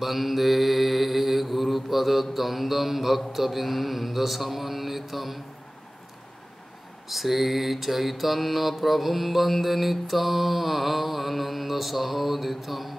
वंदे गुरुपदद्वन्द्वं भक्तबिन्दसमन्वितं। श्रीचैतन्यप्रभुं वंदे नितानन्दसहोदितं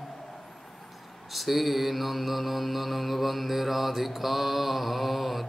श्रीनन्दनन्दनं वंदे राधिका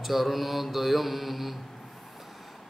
चरणोदयं।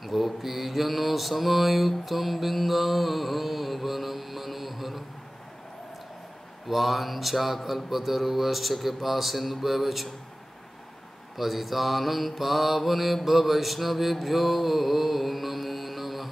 गोपीजनसमायुक्तं बिन्दावनं मनोहरम् वाञ्छाकल्पतरुवश्च कृपा सिन्धुभ्यवच। पतितानं पावनेभ्य वैष्णवेभ्यो नमो नमः।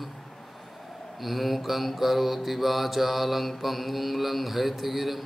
मूकं करोति वाचालं पङ्गुं लङ्घयतगिरिं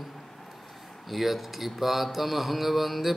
यत्किपातमहं वंदे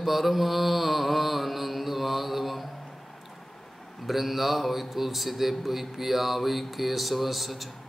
वृन्दावै तुलसीदेव वै पिया वै केशवस्य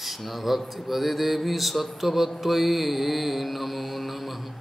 कृष्णभक्तिपदे देवी सत्त्ववत्त्वयि नमो नमः।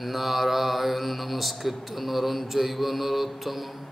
नारायण नमस्कृत्य नरं चैव नरोत्तमं।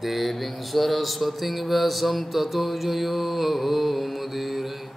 देवीं सरस्वतीं व्यासं ततो जयो मुदीरे।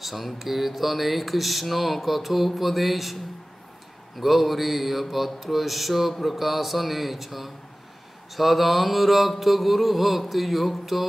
सङ्कीर्तने कृष्णकथोपदेशे गौरीयपत्रस्य प्रकाशने च। सदानुरक्तगुरुभक्तियुक्तो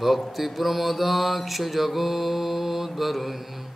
भक्तिप्रमदाक्षजगोद्वरुण्य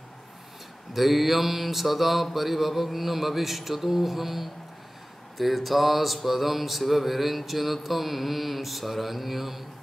धैर्यं सदा परिभवग्नमभिष्टदोहं। तीर्थास्पदं शिवविरञ्चन तं शरण्यं।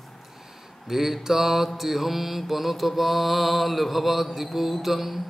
भीतात्युहं पनुतपालभवाद्दिपूतं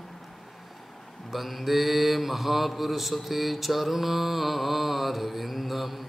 वंदे महापुरुषते चरुणारविन्दं।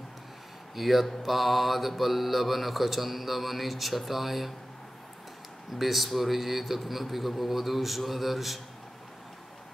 यत्पादपल्लवनखचन्दमनिच्छटाय। विस्फुजित किमपि गपवधू स्वदर्श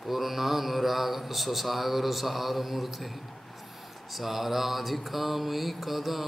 पूर्णानुरागर स्वसागर सारमूर्ति साराधिका मयि कदा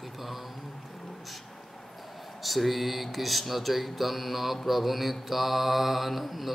कृपा श्रीकृष्ण चैतन्य प्रभु नित्यानंद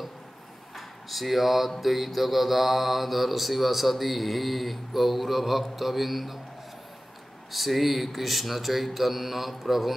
श्रियाद्वैत गदाधर शिवसदी गौरभक्तबिंद श्रीकृष्ण चैतन्य प्रभु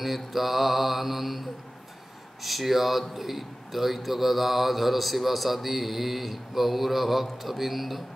श्रियाद्वैत गदाधर शिवसदी गौरभक्तबिंद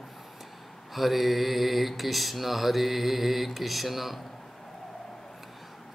हरे कृष्ण हरे कृष्ण।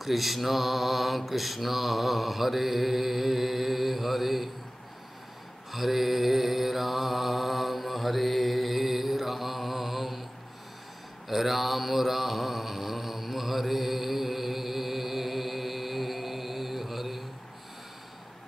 कृष्ण कृष्ण, हरे हरे। हरे राम हरे राम। राम राम।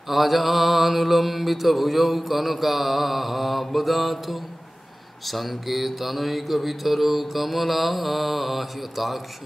आजानुलम्बितभुजौ कनकावदातु सङ्कीर्तनैकवितरो कमलाह्यताक्ष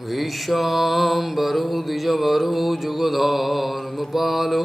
भीष्वाम्बरो द्विजवरो जुगधर्मपालो।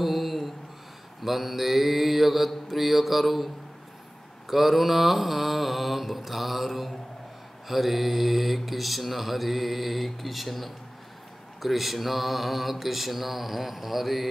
वंदे जगत्प्रियकरो करुणावतारो। हरे कृष्ण हरे कृष्ण। कृष्ण कृष्ण, हरे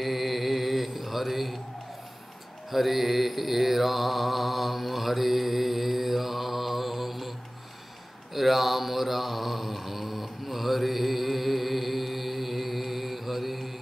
हरे हरे राम हरे राम राम राम, हरे हरे।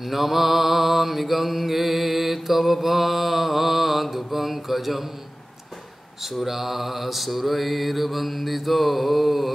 नमामि गङ्गे तव पादुपङ्कजं सुरासुरैर्वन्दितो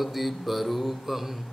दिव्यरूपम्।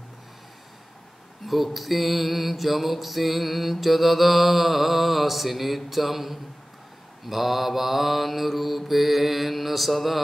भुक्तिं च मुक्तिं च ददासि नित्यं भावानुरूपेण सदा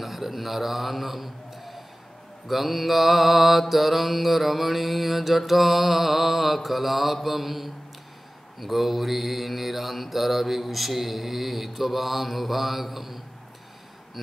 नर नरानं। गङ्गातरङ्गरमणीयजटाकलापं गौरी निरन्तरविभूषी त्ववामुभागं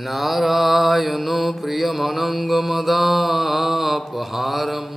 नारायणो प्रियमनङ्गमदापहारम्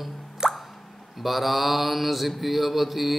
वरानसीप्रियवती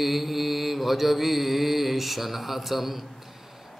भजवीशनाथं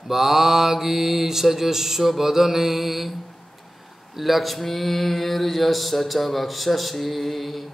वागीशजस्वदने लक्ष्मीर्यस्य च वक्षसि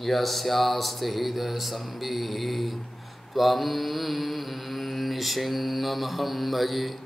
यस्यास्ति हृदयसंवित् त्वं निसिंहमहं भजे।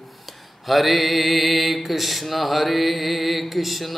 हरे कृष्ण हरे कृष्ण।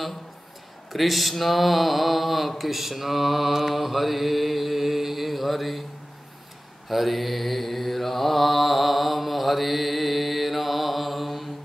कृष्ण कृष्ण, हरे हरे। हरे राम हरे राम।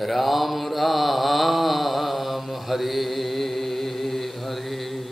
राम राम, हरे हरे।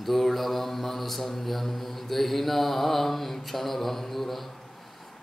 दुर्लभं मनसं जन्म देहिनां क्षणभङ्गुर।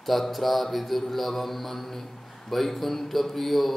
तत्रापि दुर्लभं मन्ये। वैकुण्ठप्रियो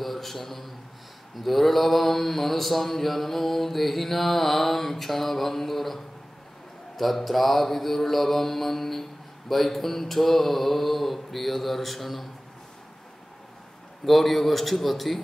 दर्शनं दुर्लभं मनसं जन्मो देहिनां क्षणभङ्गुर। तत्रापि दुर्लभं मन्ये वैकुंठ प्रिय दर्शन गौरी गोष्ठीपति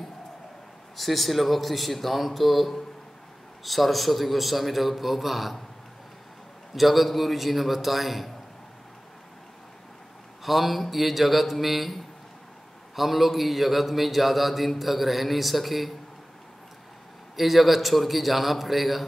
श्री शिल भक्ति सिद्धांत सरस्वती गोस्वामी प्रभुपाद जगत गुरु जी ने बताए, हम ये जगत में हम लोग इस जगत में ज़्यादा दिन तक रह नहीं सके। ये जगत छोड़ के जाना पड़ेगा।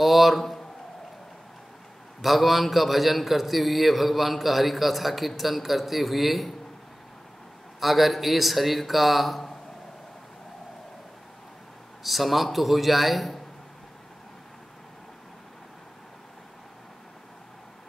और भगवान का भजन करते हुए, भगवान का हरि कथा कीर्तन करते हुए, अगर ये शरीर का समाप्त हो जाए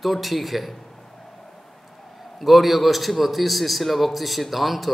तो ठीक है। गौरी गोष्ठीपति श्री भक्ति सिद्धांत,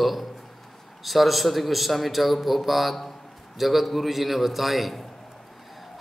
सरस्वती गोस्वामी ठाकुर भोपात जगत गुरु जी ने बताए,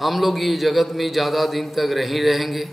हम लोग ये जगत में ज़्यादा दिन तक नहीं रहेंगे।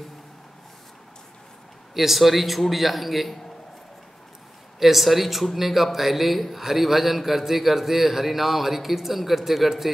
ये शरीर छूट जाएँगे। ये शरीर छूटने का पहले हरि भजन करते करते, हरि नाम, हरि कीर्तन करते करते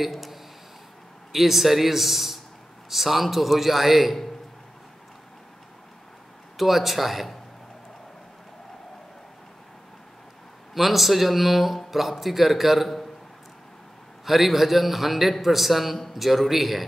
ये शरीर शांत हो जाए तो अच्छा है। मनुष्य जन्म प्राप्ति कर कर हरि भजन हंड्रेड परसेंट ज़रूरी है।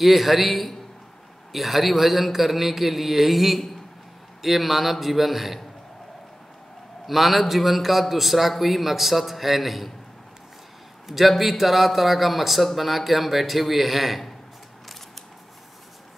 ये हरि ये हरि भजन करने के लिए ही ये मानव जीवन है। मानव जीवन का दूसरा कोई मकसद है नहीं। जब भी तरह तरह का मकसद बना के हम बैठे हुए हैं,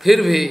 फिर भी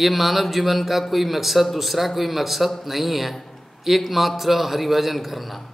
ये मानव जीवन का कोई मकसद, दूसरा कोई मकसद नहीं है। एकमात्र हरिभजन करना।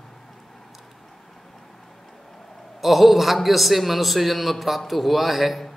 अहो भाग्य से मनुष्य जन्म प्राप्त हुआ है।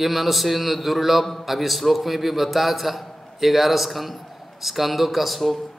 ये मनुष्य जन्म दुर्लभ, अभी श्लोक में भी बताया था, ग्यारह स्कंद, स्कंदों का श्लोक।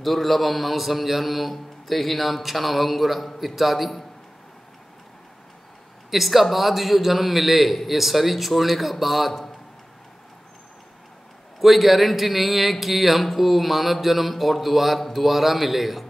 दुर्लभम मनुष्यम जन्म ते ही नाम क्षण भंगुरा इत्यादि। इसका बाद जो जन्म मिले, ये शरीर छोड़ने का बाद, कोई गारंटी नहीं है कि हमको मानव जन्म और द्वार, द्वारा मिलेगा।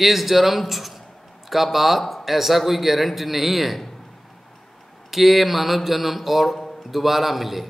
इस जन्म का बाद ऐसा कोई गारंटी नहीं है कि मानव जन्म और दोबारा मिले।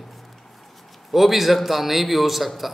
हो भी सकता, नहीं भी हो सकता।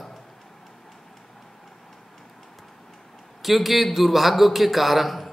क्योंकि दुर्भाग्य के कारण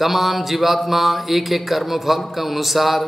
तमाम जीवात्मा एक एक कर्मफल के अनुसार,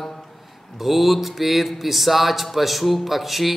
भूत पेट पिशाच पशु, पक्षी,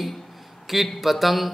कीट, पतंग,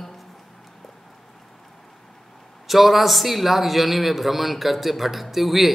चौरासी लाख योनि में भ्रमण करते भटकते हुए,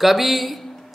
कभी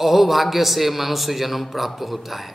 अहोभाग्य से मनुष्य जन्म प्राप्त होता है।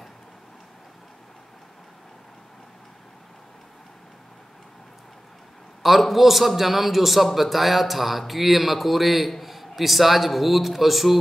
और वो सब जन्म जो सब बताया था कीड़े मकोड़े पिसाज भूत, पशु,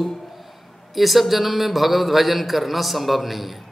ये सब जन्म में भगवत भजन करना संभव नहीं है।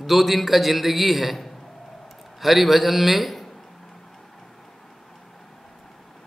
दो दिन का ज़िंदगी है। हरि भजन में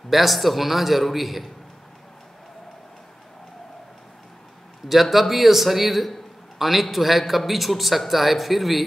व्यस्त होना ज़रूरी है। यद्यपि यह शरीर अनित्य है कब भी छूट सकता है, फिर भी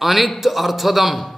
अनित्य अर्थदम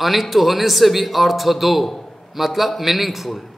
अनित्य होने से भी अर्थ दो मतलब मीनिंगफुल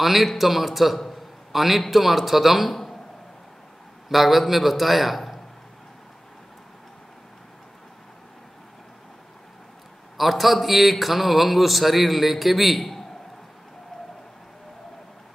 अनित्यम अर्थ, अनित्यम अर्थदम, भागवत में बताया। अर्थात ये खनभंगु शरीर लेके भी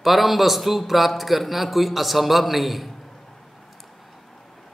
परम वस्तु प्राप्त करना कोई असंभव नहीं है।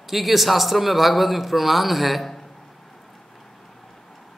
क्योंकि शास्त्रों में भागवत में प्रमाण है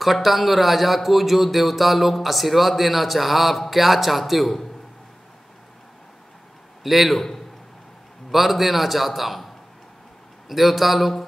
खट्टांग राजा को जो देवता लोग आशीर्वाद देना चाहा, आप क्या चाहते हो? ले लो, बर देना चाहता हूँ। देवता लोग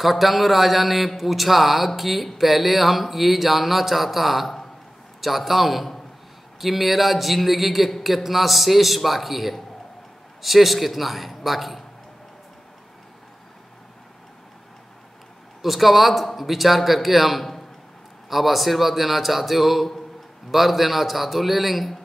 खटंग राजा ने पूछा कि पहले हम ये जानना चाहता चाहता हूँ कि मेरा ज़िंदगी के कितना शेष बाकी है, शेष कितना है, बाकी। उसका बाद विचार करके हम आप आशीर्वाद देना चाहते हो वर देना चाहते हो, ले लेंगे।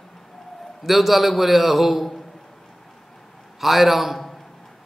देवता लोग बोले, अहो, हाय राम,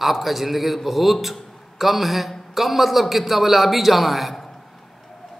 आपका ज़िंदगी बहुत कम है। कम मतलब कितना? बोले, अभी जाना है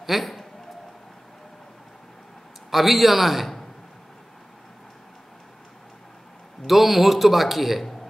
हैं? अभी जाना है। दो मुहूर्त तो बाकी है।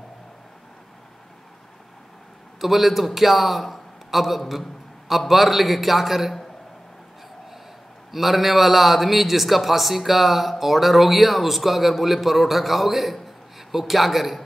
तो बोले तो क्या अब अब बर लेके क्या करे? मरने वाला आदमी जिसका फांसी का ऑर्डर हो गया, उसको अगर बोले परोठा खाओगे, वो क्या करे?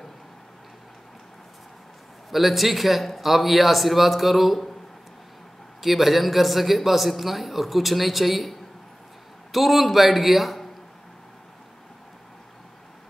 बोले, ठीक है अब ये आशीर्वाद करो कि भजन कर सके, बस इतना ही, और कुछ नहीं चाहिए। तुरंत बैठ गया।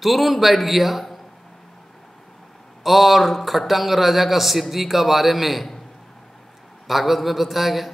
तुरंत बैठ गया और खट्टांग राजा का सिद्धि का बारे में भागवत में बताया गया।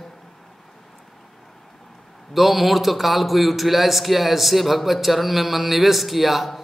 दो मुहूर्त काल को यूटिलाइज किया, ऐसे भगवत चरण में मन निवेश किया,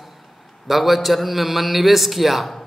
भगवत चरण में मन निवेश किया,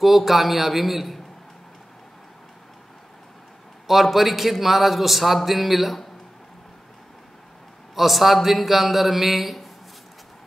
को कामयाबी मिली। और परीक्षित महाराज को सात दिन मिला। और सात दिन का अंदर में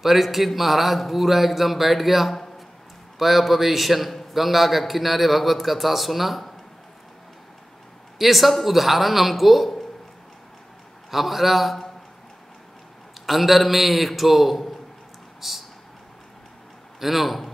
परीक्षित महाराज पूरा एकदम बैठ गया। पयोपवेशन, गंगा का किनारे भगवत कथा सुना। ये सब उदाहरण हमको हमारा अंदर में एक ठो यू नो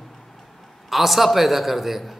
आशा पैदा कर देगा।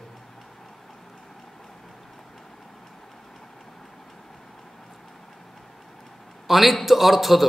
अनित्य अर्थोद।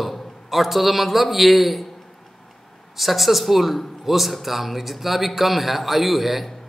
अर्थोद मतलब ये सक्सेसफुल हो सकता हमने। जितना भी कम है, आयु है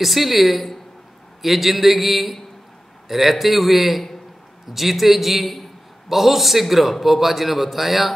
इसीलिए ये ज़िंदगी रहते हुए, जीते जी, बहुत शीघ्र पोपा जी ने बताया,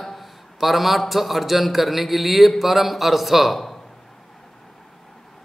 परमार्थ अर्जन करने के लिए परम अर्थ।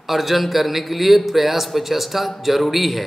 अर्जन करने के लिए प्रयास प्रचेष्टा ज़रूरी है।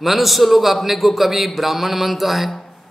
मनुष्य लोग अपने को कभी ब्राह्मण मानता है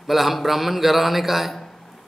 बोला हम ब्राह्मण घराने का है।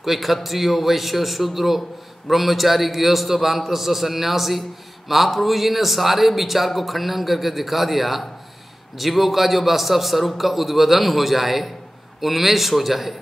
कोई क्षत्रिय, वैश्य, शूद्रो, ब्रह्मचारी, गृहस्थ, वानप्रस्थ, सन्यासी महाप्रभु जी ने सारे विचार को खंडन करके दिखा दिया। जीवों का जो वास्तव स्वरूप का उद्बोधन हो जाए, उन्मेष हो जाए।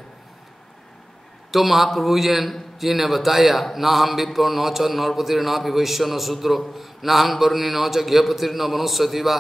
तो महाप्रभु जी जी ने बताया, ना हम विप्र, न च नरपतिर, ना वैश्य न शूद्रो, ना हम वरुणी न च घ्यपतिर न वनस्वती वा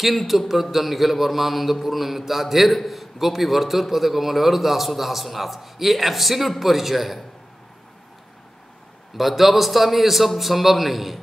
किंतु प्रद्य निखिल वर्मानंद पूर्ण मिताधीर गोपी भर्तुर पद कमल और दासु दासुनाथ। ये एब्सिल्यूट परिचय है। बद्ध अवस्था में ये सब संभव नहीं है।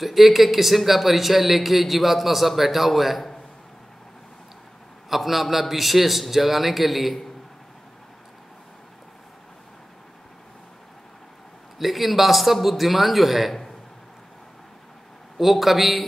तो एक एक किस्म का परिचय लेके जीवात्मा सब बैठा हुआ है। अपना अपना विशेष जगाने के लिए। लेकिन वास्तव बुद्धिमान जो है वो कभी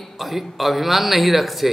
अभिमान नहीं रखते।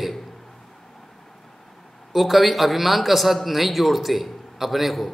वो कभी अभिमान का साथ नहीं जोड़ते अपने को।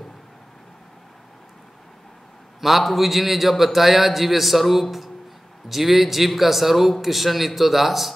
महाप्रभु जी ने जब बताया, जीवे स्वरूप, जीवे जीव का स्वरूप, कृष्ण नित्योदास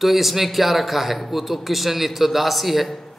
तो इसमें क्या रखा है? वो तो कृष्ण नित्योदास ही है।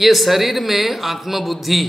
ये शरीर में आत्मबुद्धि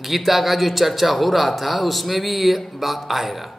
गीता का जो चर्चा हो रहा था, उसमें भी ये बात आएगा।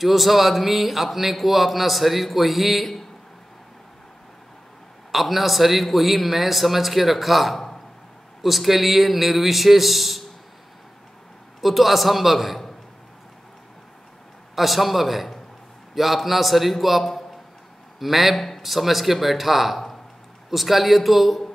जो सब आदमी अपने को, अपना शरीर को ही, अपना शरीर को ही मैं समझ के रखा, उसके लिए निर्विशेष, वो तो असंभव है। असंभव है। जो अपना शरीर को आप मैं समझ के बैठा, उसका लिए तो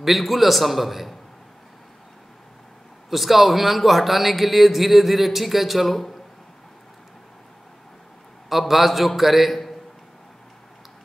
बिल्कुल असंभव है। उसका अभिमान को हटाने के लिए धीरे धीरे ठीक है, चलो। अभ्यास जो करे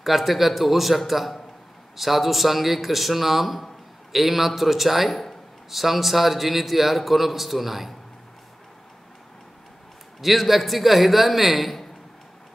करते करते हो सकता। साधु संगे कृष्ण नाम यही मात्र चाय, संसार जिनित यार कोनो वस्तु नाई। जिस व्यक्ति का हृदय में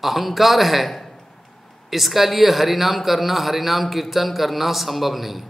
अहंकार है, इसका लिए हरिनाम करना, हरिनाम कीर्तन करना संभव नहीं।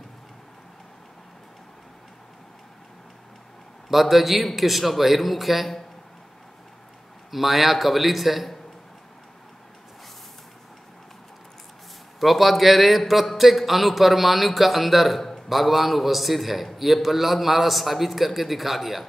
बद्धजीव कृष्ण बहिर्मुख है, माया कवलित है। प्रपात कह रहे प्रत्येक अनुपरमाणु का अंदर भगवान उपस्थित है। ये प्रहलाद महाराज साबित करके दिखा दिया।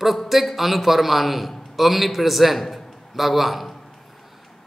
प्रत्येक अनुपरमाणु ओमनी प्रेजेंट भगवान,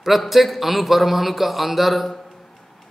प्रत्येक अनुपरमाणु का अंदर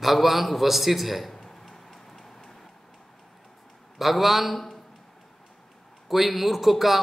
भगवान उपस्थित है। भगवान कोई मूर्ख का,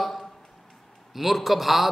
मूर्ख भाव,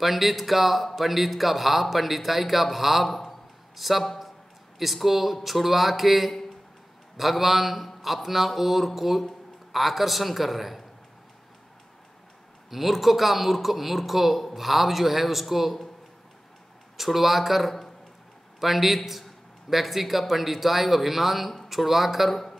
पंडित का पंडित का भाव, पंडिताई का भाव, सब इसको छुड़वा के भगवान अपना ओर को आकर्षण कर रहे हैं। मूर्ख का मूर्ख, मूर्खो भाव जो है उसको छुड़वाकर पंडित, व्यक्ति का पंडिताई अभिमान छुड़वाकर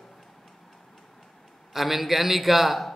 आई मीन ज्ञानी का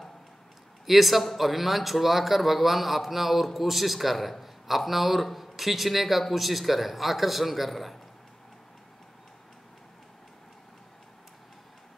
ये सब अभिमान छुड़वाकर भगवान अपना और कोशिश कर रहे हैं। अपना और खींचने का कोशिश कर रहे हैं, आकर्षण कर रहा है।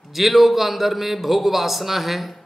जे लोग अंदर में भोग वासना है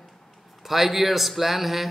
फाइव इयर्स प्लान है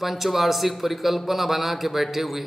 पंचवार्षिक परिकल्पना बना के बैठे हुए।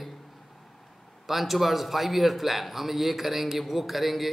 पाँच वर्ष फाइव ईयर प्लान हम ये करेंगे, वो करेंगे।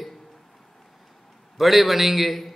बड़े बनेंगे।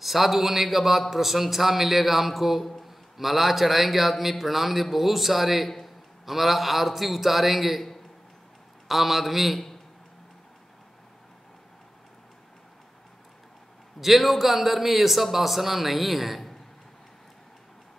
साधु होने के बाद प्रशंसा मिलेगा हमको। मला चढ़ाएँगे आदमी, प्रणाम दे, बहुत सारे हमारा आरती उतारेंगे। आम आदमी। जे लोग का अंदर में ये सब वासना नहीं है।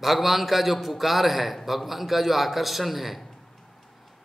भगवान का जो पुकार है, भगवान का जो आकर्षण है,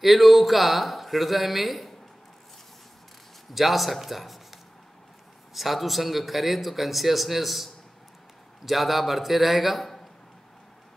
ये लोगों का हृदय में जा सकता। साधु संग करे तो कंसियसनेस ज़्यादा बढ़ते रहेगा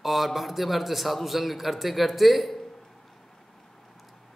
और बढ़ते बढ़ते साधु संग करते करते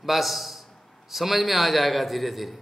बस समझ में आ जाएगा धीरे धीरे।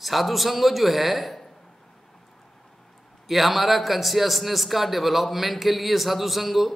साधु संग जो है, ये हमारा कंसियसनेस का डेवलपमेंट के लिए साधु संगो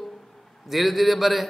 धीरे धीरे बढ़े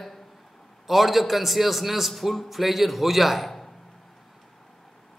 और जो कंसियसनेस फुल फ्लेजर हो जाए,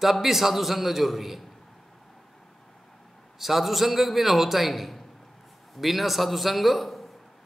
तब भी साधु संग ज़रूरी है। साधु संग बिना होता ही नहीं। बिना साधु संग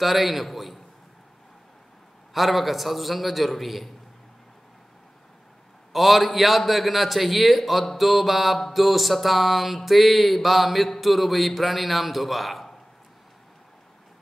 तरह ही न कोई। हर वक्त साधु संग ज़रूरी है। और याद रखना चाहिए, अद्दो बाब्दो सतांते बा मृत्यु वही प्राणी नाम धोबा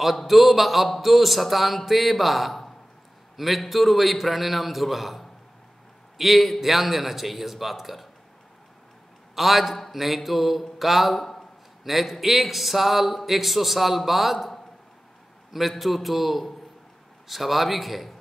अद्दो बा अब्दो सतांते बा मृत्युर वही प्राणिनाम ध्रुव ये ध्यान देना चाहिए इस बात कर आज नहीं तो काल नहीं तो एक साल, एक सौ साल बाद मृत्यु तो स्वाभाविक है।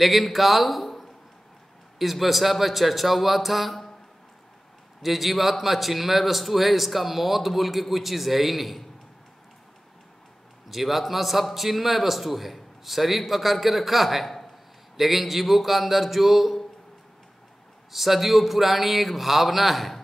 लेकिन काल इस विषय पर चर्चा हुआ था। जो जीवात्मा चिन्मय वस्तु है, इसका मौत बोल के कोई चीज़ है ही नहीं। जीवात्मा सब चिन्मय वस्तु है, शरीर पकड़ के रखा है। लेकिन जीवों का अंदर जो सदियों पुरानी एक भावना है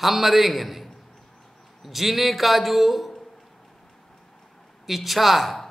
हम मरेंगे नहीं। जीने का जो इच्छा है,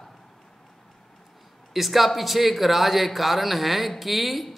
इसका पीछे एक राज, एक कारण है कि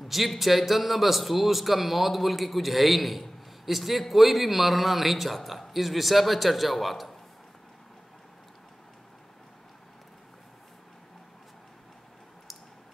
जीव चैतन्य वस्तु, उसका मौत बोल के कुछ है ही नहीं। इसलिए कोई भी मरना नहीं चाहता। इस विषय पर चर्चा हुआ था।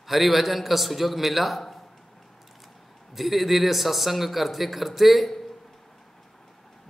हरिभजन का सुजोग मिला। धीरे धीरे सत्संग करते करते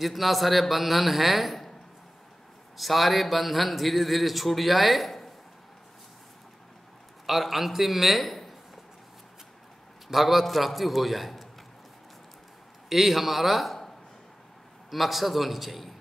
जितना सारे बंधन हैं, सारे बंधन धीरे धीरे छूट जाए, और अंतिम में भगवत प्राप्ति हो जाए। यही हमारा मकसद होनी चाहिए।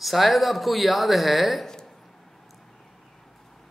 शायद आपको याद है,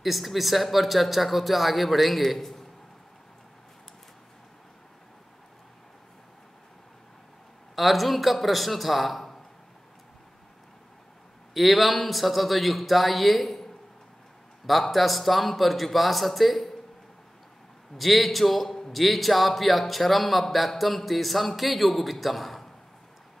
इस विषय पर चर्चा करते आगे बढ़ेंगे। अर्जुन का प्रश्न था, एवं सतत युक्ता ये भक्तस्तम पर जुपासते, जे चो, जे चापी अक्षरम अव्यक्तम तेसम के योग वित्तम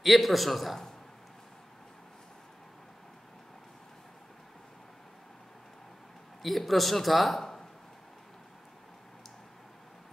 ये प्रश्न था। ये प्रश्न था,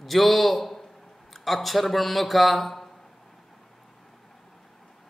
जो अक्षर ब्रह्म का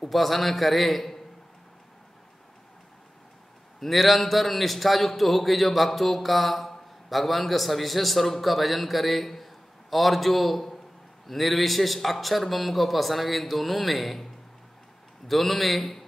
उपासना करे। निरंतर निष्ठा निष्ठायुक्त होकर जो भक्तों का, भगवान के सविशेष स्वरूप का भजन करे और जो निर्विशेष अक्षर ब्रह्म का उपासना करे, इन दोनों में दोनों में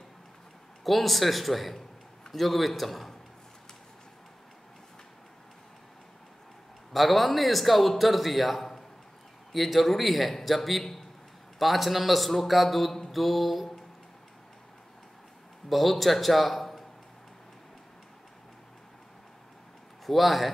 कौन श्रेष्ठ है? योगवित्तमा भगवान ने इसका उत्तर दिया, ये ज़रूरी है। जब भी पाँच नंबर श्लोक का दो दो बहुत चर्चा हुआ है।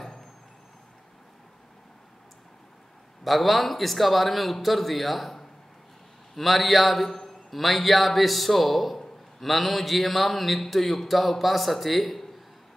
भगवान इसका बारे में उत्तर दिया मरिया मैयावेशो मनोजेमाम नित्य युक्ता उपासते,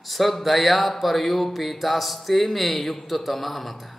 श्रद्धया परयोपेतास्ते में युक्त तमामता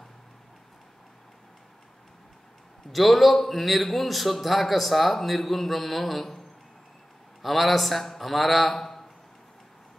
जो लोग निर्गुण श्रद्धा का साथ, निर्गुण ब्रह्म हमारा हमारा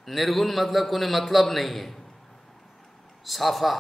निर्गुण मतलब कोई मतलब नहीं है। साफा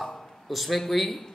उसमें कोई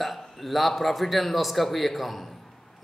ला, ला प्रॉफिट एंड लॉस का कोई अकाउंट नहीं।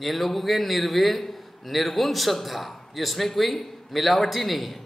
जिन लोगों के निर्वे निर्गुण श्रद्धा जिसमें कोई मिलावटी नहीं है।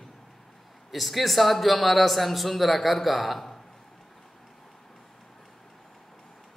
इसके साथ जो हमारा श्याम सुंदर आकार का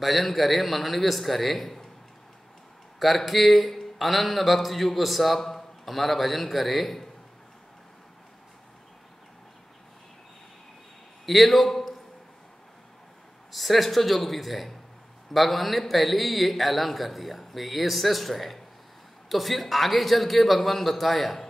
भजन करे मनोनिवेश करे करके अनन्न भक्ति को सब हमारा भजन करे। ये लोग श्रेष्ठ योगविद है। भगवान ने पहले ही ये ऐलान कर दिया भाई ये श्रेष्ठ है। तो फिर आगे चल के भगवान बताया।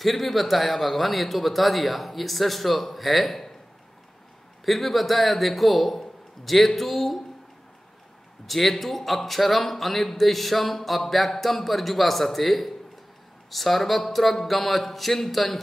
फिर भी बताया, भगवान ये तो बता दिया, ये श्रेष्ठ है। फिर भी बताया, देखो, जेतु जेतु अक्षरम अनिर्देशम अव्यक्तम पर जुबासते सर्वत्र गम चिंतन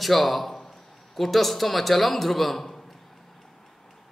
कुटस्थम अचलम ध्रुवम।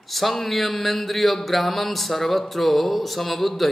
संयमेन्द्रिय ग्रामम सर्वत्र समबुद्ध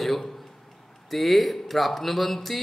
ते प्राप्नुवंती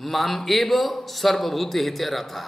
माम एव सर्वभूत हित रथा।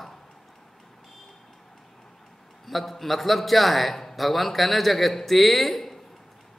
मत, मतलब क्या है? भगवान कहना जगह ते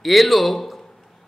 ये लोग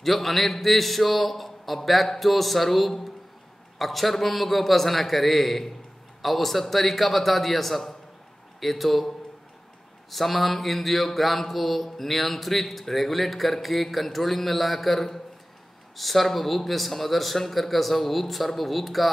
जो अनिर्देश अव्यक्तो स्वरूप अक्षर ब्रह्म को उपासना करे और वो सब तरीका बता दिया सब। ये तो समाम इंद्रियो ग्राम को नियंत्रित रेगुलेट करके कंट्रोलिंग में लाकर, सर्वभूत में समदर्शन करके, सर्वभूत सर्वभूत का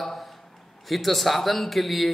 हित साधन के लिए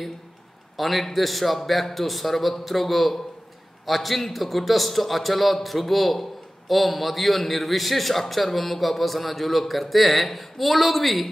अनिर्देश अव्यक्त सर्वत्र गो, अचिंत कुटस्थ अचल ध्रुवो ओ मदियो निर्विशेष अक्षर ब्रह्म का उपासना जो लोग करते हैं, वो लोग भी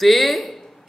ते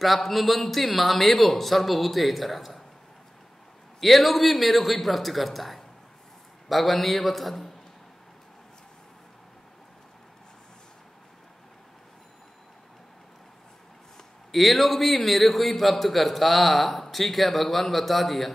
प्राप्नुबंती मामेव सर्वभूत ही तरह था ये लोग भी मेरे को ही प्राप्त करता है। भगवान ने ये बता दी ये लोग भी मेरे को ही प्राप्त करता, ठीक है, भगवान बता दिया।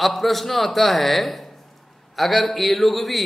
अब प्रश्न आता है अगर ये लोग भी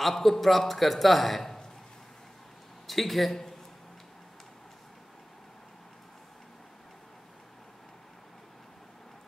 आपको प्राप्त करता है, ठीक है?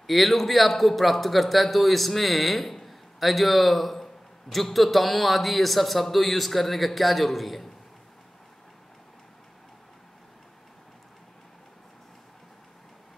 ये लोग भी आपको प्राप्त करता है तो इसमें जो जुक्त तमो आदि ये सब शब्दों यूज़ करने का क्या ज़रूरी है?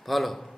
फॉलो।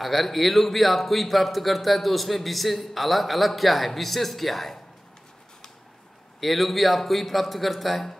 अगर ये लोग भी आपको ही प्राप्त करता है तो उसमें विशेष अलग अलग क्या है? विशेष क्या है? ये लोग भी आपको ही प्राप्त करता है।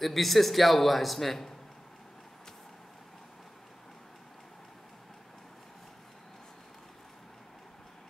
तो विशेष क्या हुआ है इसमें?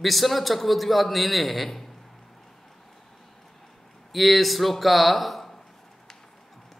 विश्वनाथ चक्रवर्तीवाद ने ये श्लोक का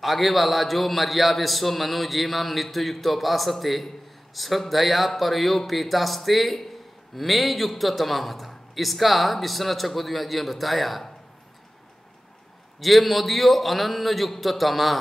आगे वाला जो मर्या विश्व मनोजीमाम नित्य युक्त उपासते श्रद्धया परयो पेतास्ते, में युक्त तमामता इसका विश्वनाथ चकोदी जी ने बताया, ये मोदियो अनन्न युक्त तमा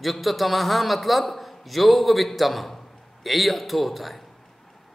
युक्त तमहा मतलब योग वित्तम यही अर्थ होता है।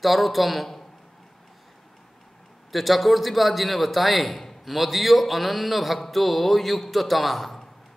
तरोतम। तो चक्रवर्तीपाद जी ने बताए, मोदियो अनन्न भक्तो युक्त तमा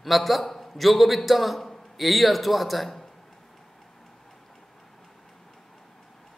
मतलब जोगवित्तम यही अर्थ आता है।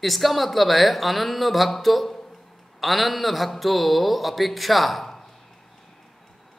इसका मतलब है अनन्न भक्तो अनन्न भक्तो अपेक्षा,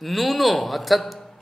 नूनो अर्थात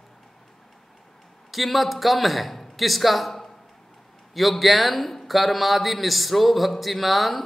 कीमत कम है। किसका? यो ज्ञान कर्मादि मिश्रो भक्तिमान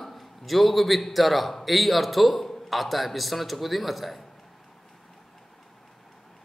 जोग वित्तर यही अर्थो आता है विश्वनाथ चकोदी में आता है।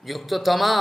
युक्ततमा,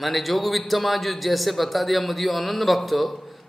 माने योग वित्तमा जो जैसे बता दिया मुझे अनन्न भक्त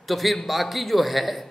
तो फिर बाकी जो है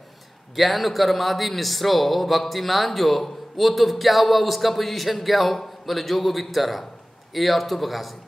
ज्ञान कर्मादि मिश्रो भक्तिमान जो, वो तो क्या हुआ, उसका पोजीशन क्या हो? बोले, जोग वित्तरा। ये अर्थ प्रकाशित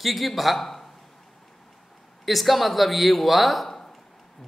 क्योंकि इसका मतलब ये हुआ,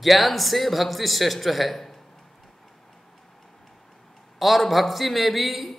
ज्ञान से भक्ति श्रेष्ठ है। और भक्ति में भी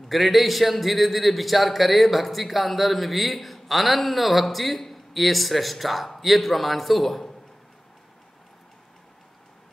ग्रेडेशन धीरे धीरे विचार करे, भक्ति का अंदर में भी अनन्य भक्ति ये श्रेष्ठा, ये प्रमाण तो हुआ।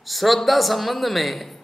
श्रद्धा संबंध में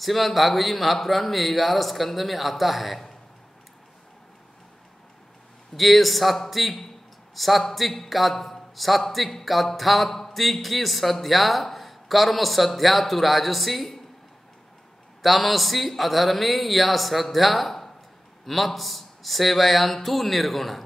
श्रीमद भागवत जी महापुराण में ग्यारह स्कंद में आता है। ये सात्विक सात्विक का, सात्विक आध्यात्मिकी श्रद्धा, कर्म श्रद्धा तु राजसी, तामसी अधर्मे या श्रद्धा मत सेवयांतु निर्गुणा।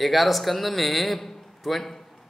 ग्यारह स्कंद में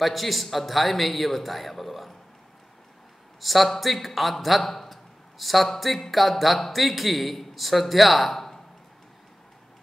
पच्चीस अध्याय में ये बताया भगवान। सात्विक आध्यात्म सात्विक आध्यात्मिक की श्रद्धा,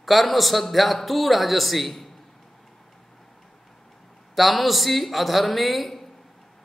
कर्म श्रद्धा तू राजसी। तामसी अधर्मे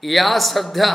या श्रद्धा,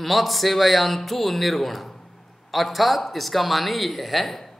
मत सेवयांतु निर्गुण। अर्थात इसका माने ये है,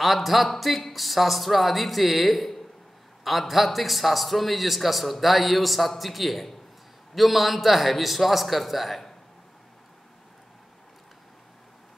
आध्यात्मिक शास्त्र आदि से आध्यात्मिक शास्त्रों में जिसका श्रद्धा ये वो सात्विकी है। जो मानता है, विश्वास करता है।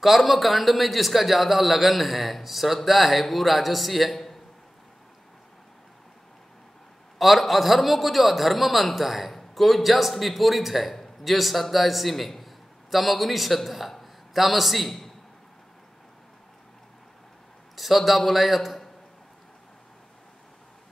कर्म कांड में जिसका ज़्यादा लगन है, श्रद्धा है, वो राजसी है। और अधर्मों को जो अधर्म मानता है, कोई जस्ट विपरीत है, जो श्रद्धा इसी में तमगुनी श्रद्धा, तामसी। श्रद्धा बोला जाता।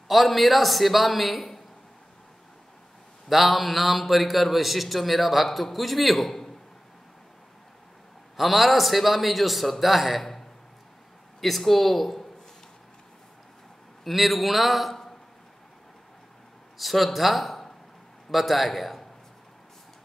और मेरा सेवा में धाम नाम परिकर वैशिष्ट मेरा भक्त तो कुछ भी हो। हमारा सेवा में जो श्रद्धा है, इसको निर्गुणा श्रद्धा बताया गया।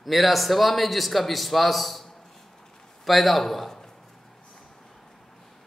मेरा सेवा में जिसका विश्वास पैदा हुआ,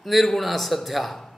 निर्गुणा श्रद्धा।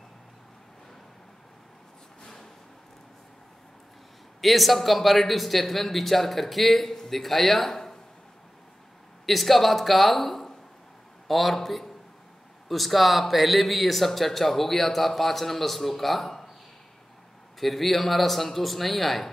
ये सब कंपैरेटिव स्टेटमेंट विचार करके दिखाया। इसका बाद काल और उसका पहले भी ये सब चर्चा हो गया था पाँच नंबर श्लोक का, फिर भी हमारा संतोष नहीं आए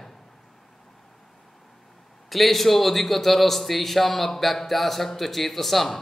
क्लेशो अधिकतरस्तेषाम अव्यक्ताशक्त चेतसम।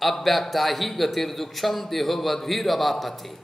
अव्यक्ता ही गतिर्दुक्षम देहोवद्भीर अवापते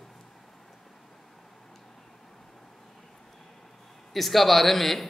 इसका बारे में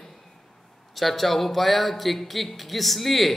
चर्चा हो पाया कि, कि किस लिए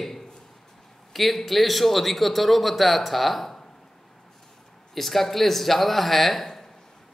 कि क्लेशो अधिकतरो बताया था। इसका क्लेश ज़्यादा है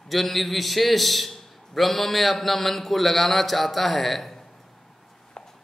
जो निर्विशेष ब्रह्म में अपना मन को लगाना चाहता है।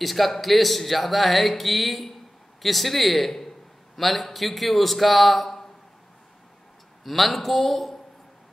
इसका क्लेश ज़्यादा है कि किस लिए? मन क्योंकि उसका मन को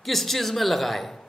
किस चीज़ में लगाए?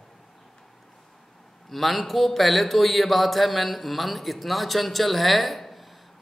मन को पहले तो ये बात है मन मन इतना चंचल है,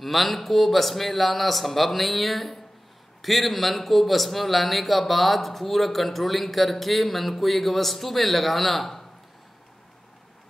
मन को बस में लाना संभव नहीं है। फिर मन को बस में लाने का बाद पूरा कंट्रोलिंग करके मन को एक वस्तु में लगाना।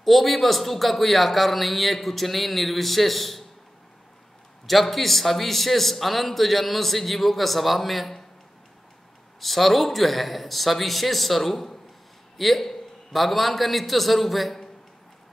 वो भी वस्तु का कोई आकार नहीं है, कुछ नहीं, निर्विशेष। जबकि सविशेष अनंत जन्म से जीवों का स्वभाव में है। स्वरूप जो है, सविशेष स्वरूप, ये भगवान का नित्य स्वरूप है।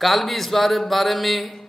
काल भी इस बारे बारे में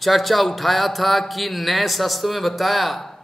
चर्चा उठाया था कि नए शस्त्र में बताया,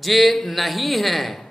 जे नहीं है,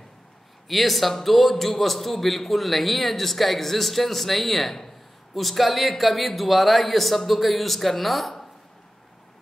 ये शब्दों, जो वस्तु बिल्कुल नहीं है, जिसका एग्जिस्टेंस नहीं है, उसका लिए कभी दोबारा ये शब्दों का यूज़ करना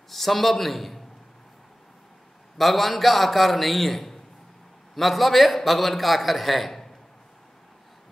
संभव नहीं है। भगवान का आकार नहीं है। मतलब है, भगवान का आकार है।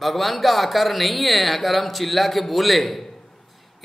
भगवान का आकार नहीं है, अगर हम चिल्ला के बोले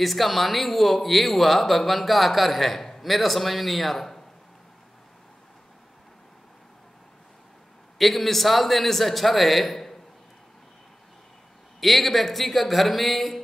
इसका मानी वो, ये हुआ, भगवान का आकार है। मेरा समझ में नहीं आ रहा। एक मिसाल देने से अच्छा रहे, एक व्यक्ति का घर में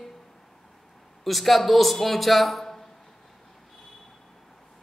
उसका दोस्त पहुँचा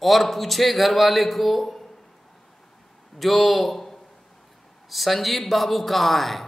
और पूछे घर वाले को, जो संजीव बाबू कहाँ है?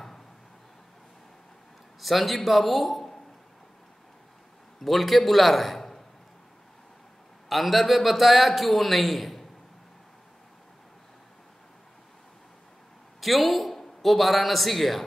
संजीव बाबू बोल के बुला रहा है। अंदर में बताया कि वो नहीं है। क्यों? वो वाराणसी गया।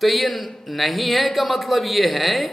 तो ये नहीं है का मतलब ये है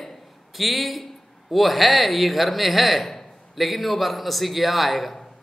कि वो है, ये घर में है, लेकिन वो वाराणसी गया आएगा।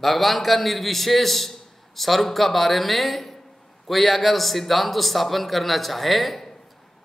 भगवान का निर्विशेष स्वरूप का बारे में कोई अगर सिद्धांत स्थापन करना चाहे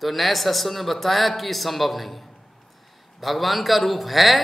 तो नए शास्त्रों ने बताया कि संभव नहीं है। भगवान का रूप है,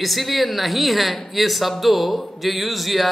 इसीलिए नहीं है ये शब्दों जो यूज़ किया,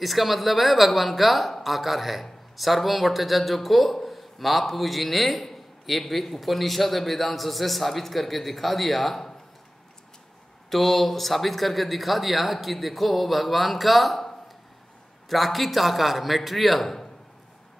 इसका मतलब है भगवान का आकार है। सर्वम भट्टाचार्य को महाप्रभु जी ने ये उपनिषद वेदांश से साबित करके दिखा दिया। तो साबित करके दिखा दिया कि देखो, भगवान का प्राकृत आकार मेटेरियल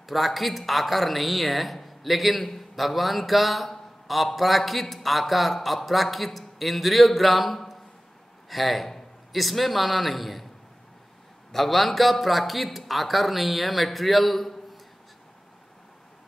प्राकृत आकार नहीं है। लेकिन भगवान का अपराकृत आकार, अपराकृत इंद्रिय ग्राम है। इसमें माना नहीं है। भगवान का प्राकृत आकार नहीं है मेटेरियल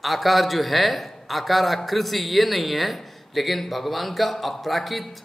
आकार जो है, आकार आकृति ये नहीं है, लेकिन भगवान का अपराकृत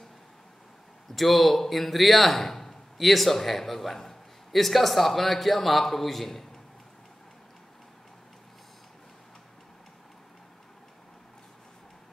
जो इंद्रिया हैं, ये सब है भगवान। इसका स्थापना किया महाप्रभु जी ने।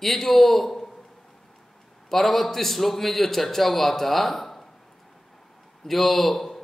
ये जो परवर्ती श्लोक में जो चर्चा हुआ था, जो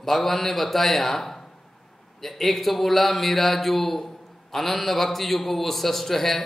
भगवान ने बताया एक तो बोला, मेरा जो अनंत भक्ति जो को वो श्रेष्ठ है,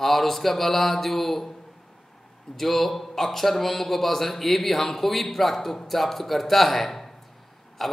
और उसका बला जो जो अक्षर ब्रह्म को पास ये भी हमको भी प्राप्त प्राप्त करता है। अब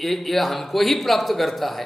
ये ये हमको ही प्राप्त करता है।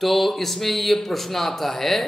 तो इसमें ये प्रश्न आता है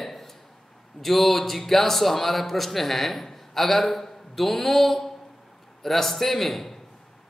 जो जिज्ञास हमारा प्रश्न है, अगर दोनों रास्ते में,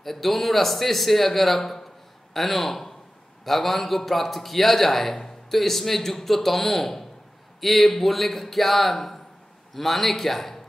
दोनों रास्ते से अगर अनो भगवान को प्राप्त किया जाए तो इसमें युक्त तमो ये बोलने का क्या माने क्या है?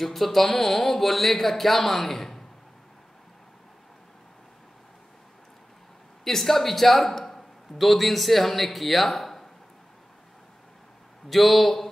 युक्त तमो बोलने का क्या माने है? इसका विचार दो दिन से हमने किया। जो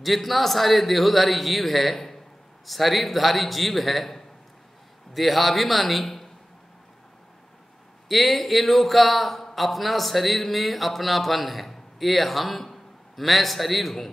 जितना सारे देहोधारी जीव है, शरीरधारी जीव है, देहाभिमानी, ये ये लोग का अपना शरीर में अपनापन है। ये हम, मैं शरीर हूँ।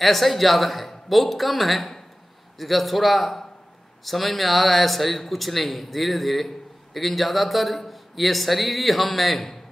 ऐसा ही ज़्यादा है। बहुत कम है। जिसका थोड़ा समझ में आ रहा है, शरीर कुछ नहीं धीरे धीरे लेकिन ज़्यादातर ये शरीर ही हम मैं हूँ।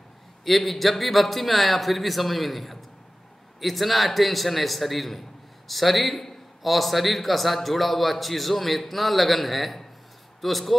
ये भी जब भी भक्ति में आया, फिर भी समझ में नहीं आता। इतना अटेंशन है शरीर में। शरीर और शरीर का साथ जुड़ा हुआ चीज़ों में इतना लगन है तो उसको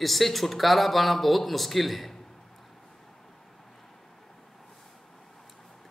इससे छुटकारा पाना बहुत मुश्किल है।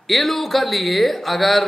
ये लोगों का लिए अगर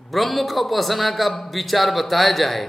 ब्रह्म का उपासना का विचार बताया जाए,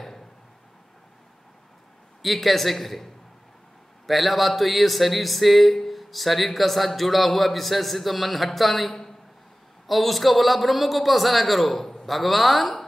ये कैसे करे? पहला बात तो ये, शरीर से, शरीर का साथ जुड़ा हुआ विषय से तो मन हटता नहीं। और उसका बोला, ब्रह्म को उपासना करो। भगवान,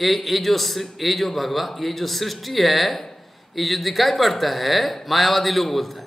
ये ये जो ये जो भगवान, ये जो सृष्टि है, ये जो दिखाई पड़ता है, मायावादी लोग बोलता है,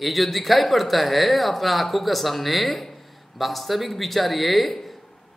ये जो दिखाई पड़ता है अपना आँखों के सामने, वास्तविक विचार ये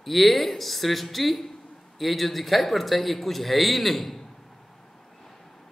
ये सृष्टि, ये जो दिखाई पड़ता है, ये कुछ है ही नहीं।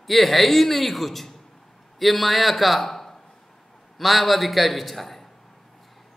ये है ही नहीं कुछ। ये माया का, मायावादी का विचार है।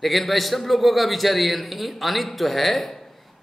लेकिन वैष्णव लोगों का विचार ये नहीं, अनित्य है,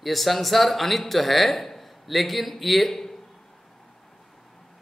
ये संसार अनित्य है, लेकिन ये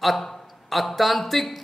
अत्यांतिक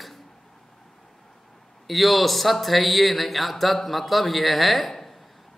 जो सत्य है, ये नहीं तत् मतलब ये है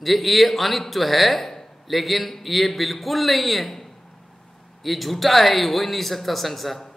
जे ये अनित्य है, लेकिन ये बिल्कुल नहीं है। ये झूठा है, ये हो ही नहीं सकता संसार।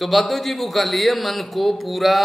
तो बद्धो जीवों का लिए मन को पूरा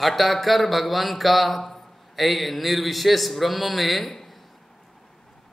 हटाकर भगवान का निर्विशेष ब्रह्म में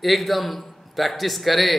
एकदम प्रैक्टिस करे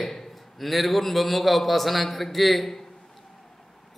निर्गुण ब्रह्मों का उपासना करके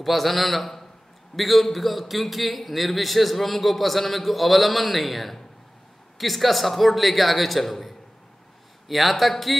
उपासना क्योंकि निर्विशेष ब्रह्म को उपासना में कोई अवलंबन नहीं है। किसका सपोर्ट लेके आगे चलोगे? यहाँ तक कि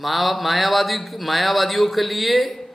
मा, मायावादी मायावादियों के लिए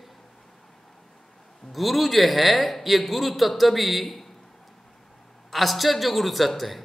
गुरु जो है, ये गुरु तत्व भी आश्चर्य गुरु तत्व है।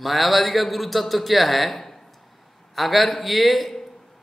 मायावादी का गुरु तत्व क्या है? अगर ये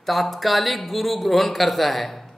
तात्कालिक गुरु ग्रहण करता है,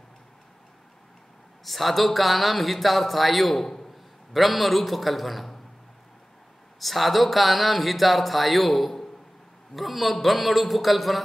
साधो का नाम हितार्थायो, ब्रह्म रूप कल्पना। साधो का नाम हितार्थायो, ब्रह्म ब्रह्म रूप कल्पना।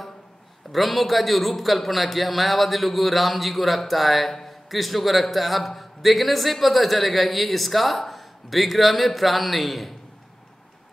ब्रह्म का जो रूप कल्पना किया, मायावादी लोग राम जी को रखता है, कृष्ण को रखता है, अब देखने से पता चलेगा ये इसका विग्रह में प्राण नहीं है।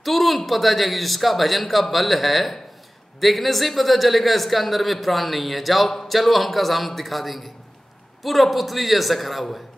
तुरंत पता चलेगा जिसका भजन का बल है, देखने से ही पता चलेगा इसके अंदर में प्राण नहीं है। जाओ, चलो हमका सामने दिखा देंगे। पूरा पुतली जैसा खड़ा हुआ है।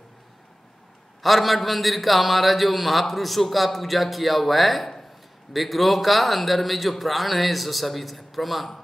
हर मठ मंदिर का हमारा जो महापुरुषों का पूजा किया हुआ है, विग्रह का, अंदर में जो प्राण है, सो सभी थे। प्रमाण।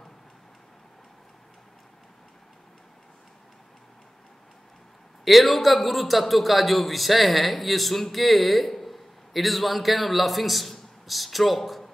एलो का गुरु तत्व का जो विषय है, ये सुन के it is one can of laughing stroke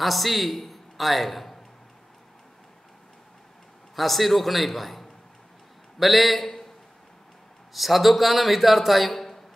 हँसी आएगा। हँसी रोक नहीं पाए। भले साधक का नाम हितार्थ आयु,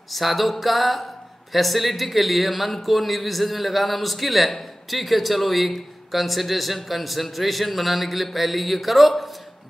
साधक का फैसिलिटी के लिए मन को निर्विशेष में लगाना मुश्किल है। ठीक है, चलो एक कंसेंट्रेशन कंसेंट्रेशन बनाने के लिए पहले ये करो।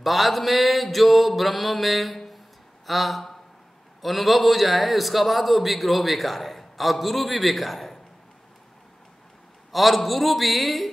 बाद में जो ब्रह्म में अनुभव हो जाए, उसका बाद वो विग्रह बेकार है, और गुरु भी बेकार है। और गुरु भी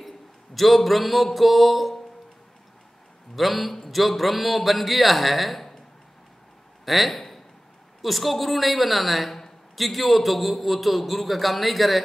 जो ब्रह्म को, ब्रह्म, जो ब्रह्म बन गया है, हैं, उसको गुरु नहीं बनाना है, क्योंकि वो तो वो तो गुरु का काम नहीं करे।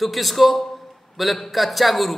तो किसको? बोले, कच्चा गुरु,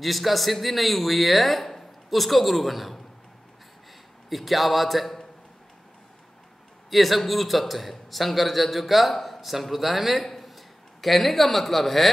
जिसका सिद्धि नहीं हुई है, उसको गुरु बनाओ। ये क्या बात है? ये सब गुरु तत्व है। शंकर का संप्रदाय में कहने का मतलब है,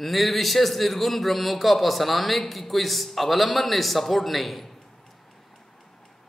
निर्विशेष निर्गुण ब्रह्मों का उपासना में कि कोई अवलंबन नहीं सपोर्ट नहीं है।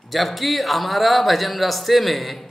जबकि हमारा भजन रास्ते में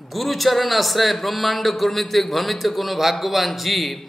गुरुचरण आश्रय, ब्रह्मांड कुर्मित भ्रमित कोनो भाग्यवान जीव,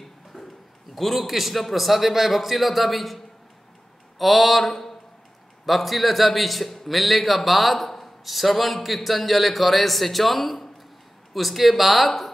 गुरु कृष्ण प्रसादे भाई भक्तिलता बीज और भक्तिलता बीज मिलने का बाद श्रवण कीर्तन जले करे सेचन उसके बाद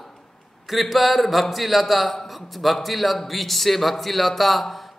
कृपर भक्ति लता, भक्त भक्तिलता बीच से भक्ति लता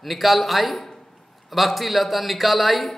निकाल आई। भक्ति लता निकाल आई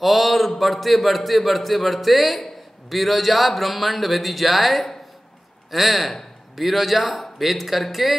और बढ़ते बढ़ते बढ़ते बढ़ते बिरोजा ब्रह्मांड भेदी जाए। हैं, बिरोजा भेद करके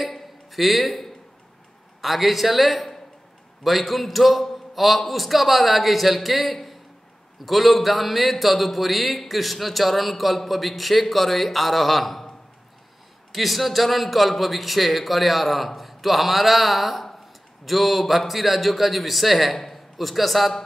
फिर आगे चले, वैकुंठो और उसका बाद आगे चल के गोलोक धाम में तदुपरी कृष्ण चरण कल्प विक्षे करे आरोहण। कृष्ण चरण कल्प विक्षे करे आरोहण। तो हमारा जो भक्ति राज्यों का जो विषय है, उसका साथ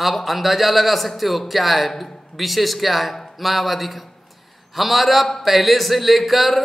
आप अंदाज़ा लगा सकते हो क्या है, विशेष क्या है, मायावादी का। हमारा पहले से लेकर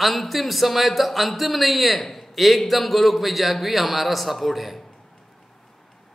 अंतिम समय तक, अंतिम नहीं है, एकदम गोलोक में जाग भी हमारा सपोर्ट है।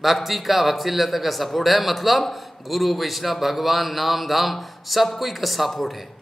भक्ति का भक्ति लता का सपोर्ट है। मतलब गुरु, वैष्णव, भगवान, नाम, धाम, सब कोई का सपोर्ट है।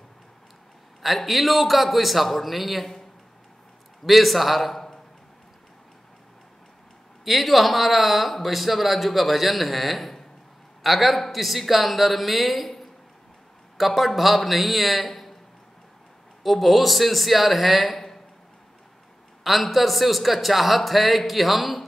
और इलो का कोई सपोर्ट नहीं है। बेसहारा। ये जो हमारा वैष्णव राज्यों का भजन है, अगर किसी का अंदर में कपट भाव नहीं है, वो बहुत सिंसियर है, अंतर से उसका चाहत है कि हम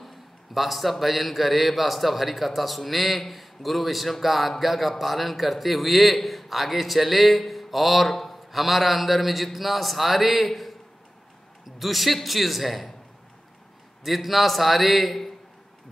वास्तव भजन करें, वास्तव हरि कथा सुने, गुरु वैष्णव का आज्ञा का पालन करते हुए आगे चले और हमारा अंदर में जितना सारे दूषित चीज़ है, जितना सारे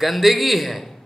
गंदगी है,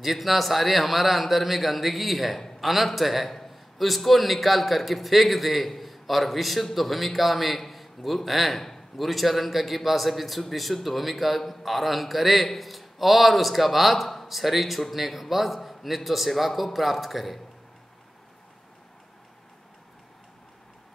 जितना सारे हमारा अंदर में गंदगी है, अनर्थ है, उसको निकाल करके फेंक दे और विशुद्ध भूमिका में गुरु हैं। गुरुचरण का कृपा से विशुद्ध भूमिका आरोहण करे और उसका बाद शरीर छूटने के बाद नित्य सेवा को प्राप्त करे।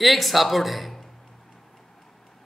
एक सापोर्ट है।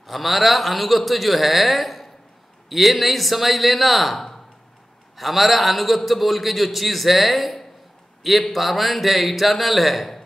हमारा अनुगत्य जो है, ये नहीं समझ लेना। हमारा अनुगत्य बोल के जो चीज़ है, ये परमानेंट है, इटर्नल है।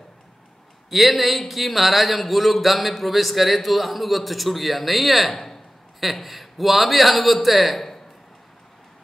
ये नहीं कि महाराज हम गोलोक धाम में प्रवेश करें तो अनुगत्य छूट गया। नहीं है। वहाँ भी अनुगत्य है।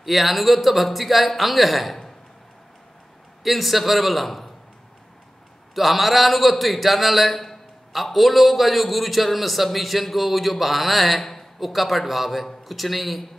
ये अनुगत भक्ति का अंग है। इनसेपरेबल अंग। तो हमारा अनुगत तो इटर्नल है। अब वो लोगों का जो गुरुचरण में सबमिशन को, वो जो बहाना है, वो कपट भाव है। कुछ नहीं है।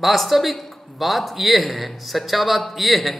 वास्तविक बात ये है सच्चा बात ये है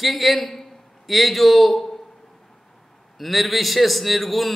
कि इन ये जो निर्विशेष निर्गुण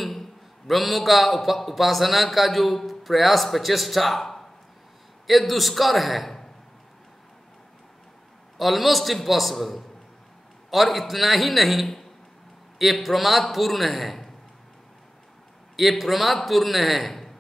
ब्रह्म का उपा, उपासना का जो प्रयास प्रचेष्टा ये दुष्कर है। ऑलमोस्ट इम्पॉसिबल और इतना ही नहीं ये प्रमादपूर्ण है। ये प्रमादपूर्ण है।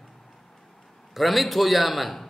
भ्रमित हो जाए मन।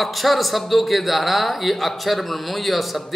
अक्षर शब्दों के द्वारा ये अक्षर ब्रह्मो यह शब्द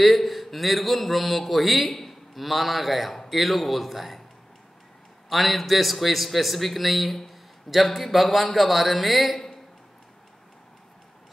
निर्गुण ब्रह्मो को ही माना गया। ये लोग बोलता है। अनिर्देश कोई स्पेसिफिक नहीं है। जबकि भगवान का बारे में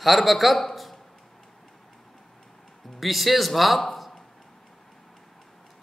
हर वक्त विशेष भाव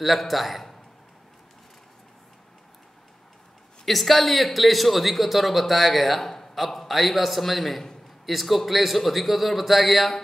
लगता है। इसका लिए क्लेश अधिकतर बताया गया। अब आई बात समझ में। इसको क्लेश अधिकतर बताया गया।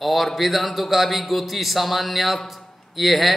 और वेदांतों का भी गोति सामान्यात ये है।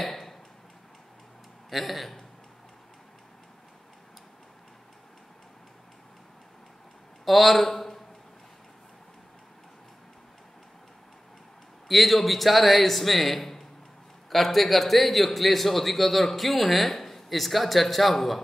और ये जो विचार है इसमें करते करते जो क्लेश अधिकतर क्यों है, इसका चर्चा हुआ।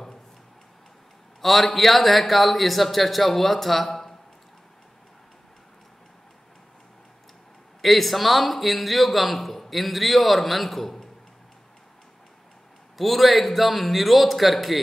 और याद है काल ये सब चर्चा हुआ था ये तमाम इंद्रियों गम को इंद्रियों और मन को पूरा एकदम निरोध करके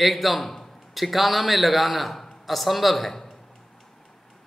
एकदम ठिकाना में लगाना असंभव है।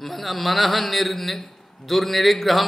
मन मन निर,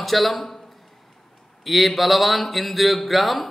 चलम ये बलवान इंद्रियोग्राम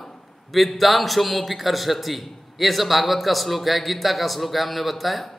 विद्यांशोमोपी करती ये सब भागवत का श्लोक है गीता का श्लोक है हमने बताया।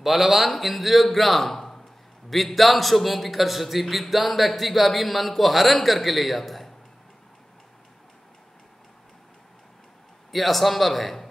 बलवान इंद्रियोग्राम विद्यांश मोपी कर सकती विद्वान व्यक्ति का भी मन को हरण करके ले जाता है। ये असंभव है।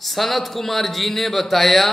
सनत कुमार जी ने बताया,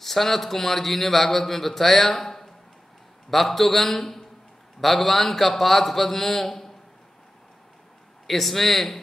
सनत कुमार जी ने भागवत में बताया, भक्तोगण, भगवान का पाद पद्मों, इसमें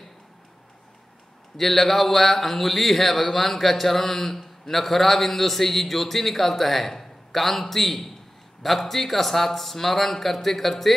जो लगा हुआ अंगुली है भगवान का चरण नखरा बिंदु से ये ज्योति निकालता है। कांति भक्ति का साथ स्मरण करते करते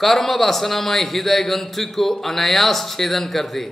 कर्म वासनामय हृदय ग्रंथि को अनायास छेदन कर दे।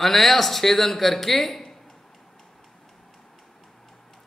अनायास छेदन करके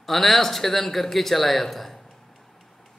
अनायास छेदन करके चला जाता है।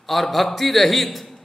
और भक्ति रहित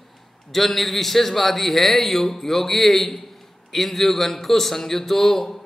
जो निर्विशेषवादी है यो, योगी इंद्रियोगण को संयुतो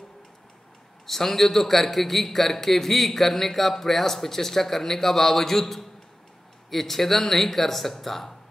संयुतो करके की करके भी करने का प्रयास, प्रचेष्टा करने का बावजूद ये छेदन नहीं कर सकता।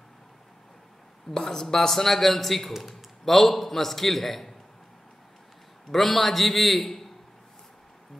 वासना ग्रंथि को बहुत मुश्किल है। ब्रह्मा जी भी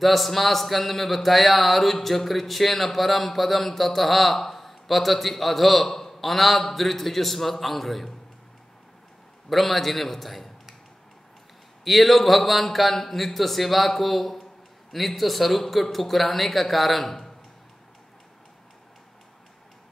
दसमा स्कंद में बताया, आरुज्य कृच्छेन परम पदम ततः पतति अध अनादृत जुस्मत अंग्रय। ब्रह्मा जी ने बताया। ये लोग भगवान का नित्य सेवा को, नित्य स्वरूप को ठुकराने का कारण।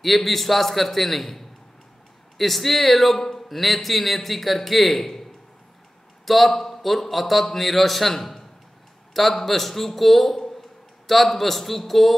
ये विश्वास करते नहीं। इसलिए ये लोग नेति नेति करके तत् और अतत निरोशन तद वस्तु को तद वस्तु को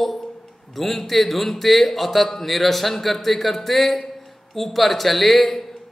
ढूंढते ढूंढते अतत निरसन करते करते ऊपर चले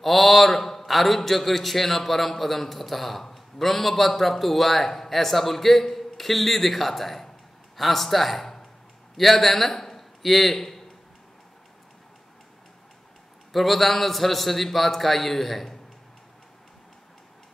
और आरुज्य कृष्ण परम पदम तथा ब्रह्म पद प्राप्त हुआ है, ऐसा बोल के खिल्ली दिखाता है, हंसता है। याद है ना? ये प्रबोधानंद सरस्वती पाद का ये है।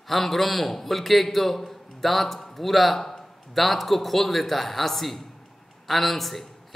हम ब्रह्मो, बोल के एक तो दांत, पूरा दांत को खोल देता है, हँसी, आनंद से।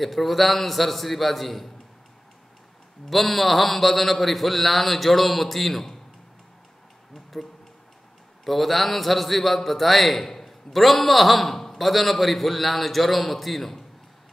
ये प्रबोधानंद सरस्वती पाद जी ब्रह्म हम बदन परिफुल्लानो जड़ो मोतीनो। प्रबोधानंद सरस्वती बात बताए, ब्रह्म हम बदन परिफुल्लान जरो मतीनो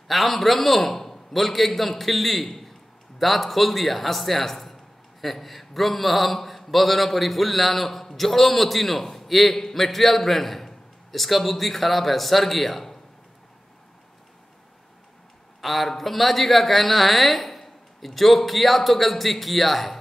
हम ब्रह्म हूँ बोल के एकदम खिल्ली दांत खोल दिया, हँसते हँसते। ब्रह्म हम बदनो परिफुल नानो जोड़ो मोतीनो ये मेटेरियल ब्रेन है। इसका बुद्धि खराब है, सर गया। और ब्रह्मा जी का कहना है, जो किया तो गलती किया है,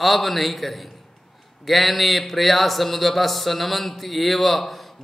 अब नहीं करेंगे। ज्ञाने प्रयास मुदपस्व नमंत एव।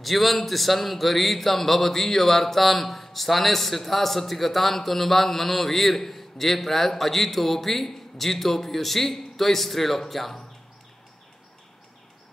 जीवंत सन्मुखरीतम भवदीय वार्ताम स्थाने स्थिता सत्यगताम तनुवांग मनोवीर जे प्राय अजीतोपी जीतोपी तो स्त्रीलोक्याम।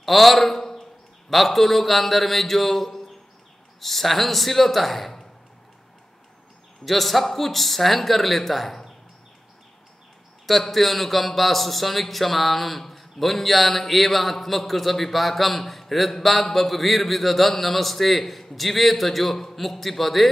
और भक्तों लोग अंदर में जो सहनशीलता है, जो सब कुछ सहन कर लेता है तत्व अनुकंपा सुसमीक्षमान भुंजान एवं आत्मकृत विपाकम हृदबाग बपभीर विदधन नमस्ते जीवेत जो मुक्ति पदे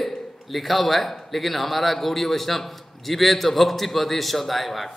लिखा हुआ है, लेकिन हमारा गौड़ी वैष्णव जीवेत भक्ति पदे सदाय भाग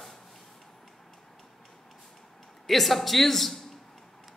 ये सब चीज़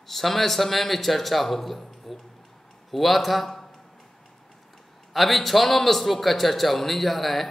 समय समय में चर्चा हो हुआ था। अभी छह नंबर श्लोक का चर्चा होने जा रहा है।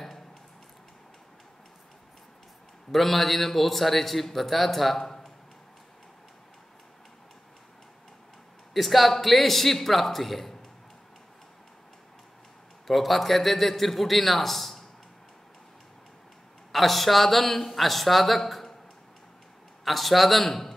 ब्रह्मा जी ने बहुत सारे चीज़ बताया था। इसका क्लेश ही प्राप्ति है। प्रभुपात कहते थे त्रिपुटी नाश। आस्वादन, आस्वादक, आस्वादन,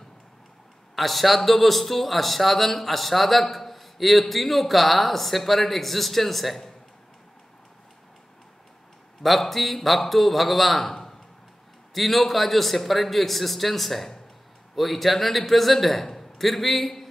आस्वाद्य वस्तु, आस्वादन, आस्वादक, ये तीनों का सेपरेट एग्जिस्टेंस है। भक्ति, भक्तो, भगवान, तीनों का जो सेपरेट जो एक्सिस्टेंस है, वो इटर्नली प्रेजेंट है, फिर भी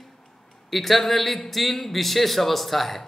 इटर्नली तीन विशेष अवस्था है।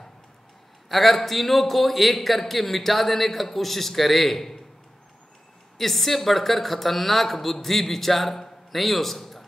अगर तीनों को एक करके मिटा देने का कोशिश करे, इससे बढ़कर खतरनाक बुद्धि विचार नहीं हो सकता।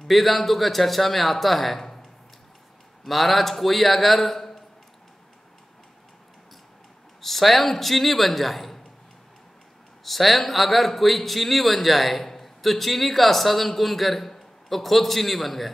वेदांतों का चर्चा में आता है, महाराज कोई अगर स्वयं चीनी बन जाए, स्वयं अगर कोई चीनी बन जाए तो चीनी का आस्वादन कौन करे? वो तो खुद चीनी बन गया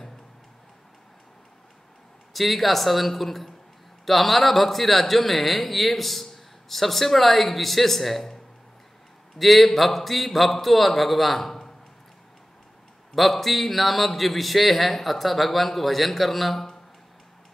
चीनी का आस्वादन कौन करे? तो हमारा भक्ति राज्यों में ये सबसे बड़ा एक विशेष है जे भक्ति, भक्तों और भगवान। भक्ति नामक जो विषय है, अर्थात भगवान को भजन करना,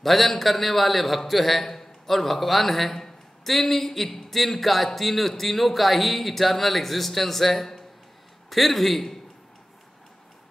भजन करने वाले भक्त है और भगवान है, तीन तीन का, तीनों तीनों का ही इटर्नल एग्जिस्टेंस है। फिर भी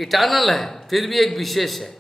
इटर्नल है, फिर भी एक विशेष है।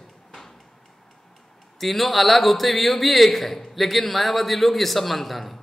तीनों अलग होते हुए भी एक है, लेकिन मायावादी लोग ये सब मानता नहीं।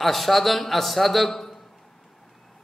आस्वादन, आस्वादक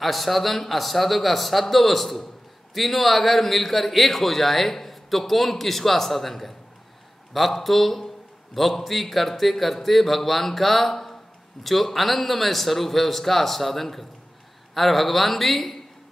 आस्वादन, आस्वादक, आस्वाद्य वस्तु, तीनों अगर मिलकर एक हो जाए तो कौन किसको आस्वादन करे? भक्तों, भक्ति करते करते भगवान का जो आनंदमय स्वरूप है, उसका आस्वादन करते और भगवान भी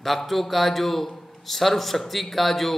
भक्तों का जो सर्वशक्ति का जो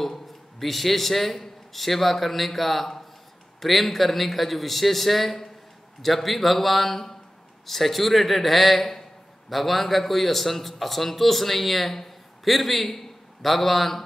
विशेष है, सेवा करने का, प्रेम करने का जो विशेष है, जब भी भगवान सेचुरेटेड है, भगवान का कोई असंतोष नहीं है, फिर भी भगवान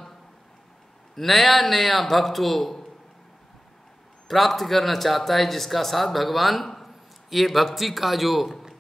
नया नया भक्त प्राप्त करना चाहता है, जिसका साथ भगवान ये भक्ति का जो,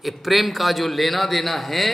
ये प्रेम का जो लेना देना है,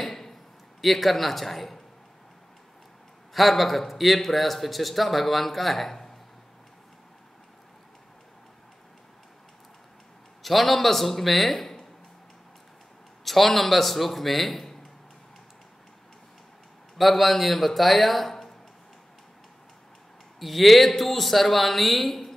ये करना चाहे। हर वक्त ये प्रयास प्रचेष्टा भगवान का है। छ नंबर श्लोक में छ नंबर श्लोक में भगवान जी ने बताया, ये तू सर्वाणी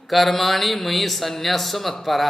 कर्माणी मई संन्यास मत्पर।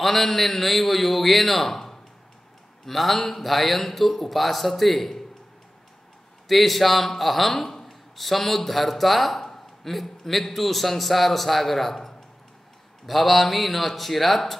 अनन्य नैव योगेन मांग धायंतो उपासते। तेषाम अहम समुद्धरता मृत्यु संसार सागरात। भवामी न चिरात,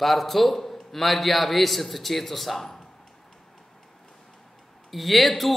पार्थो मर्यावेश चेतसा ये तू,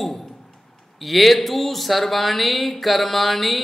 ये तो सर्वाणी कर्माणि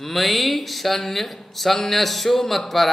मई संन्यासो मत्पर।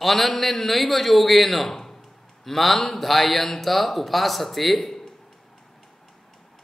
अनन्य नैव योगेन मांग धायंत उपासते।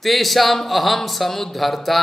तेषाम अहम समुद्धरता।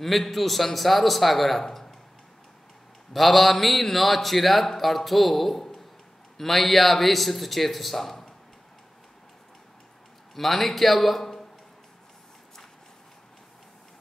मृत्यु संसार सागरात। भवामी न चिरात अर्थो मैयावेशित चेतसा माने क्या हुआ?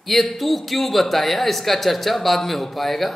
ये तू क्यों बताया? इसका चर्चा बाद में हो पाएगा।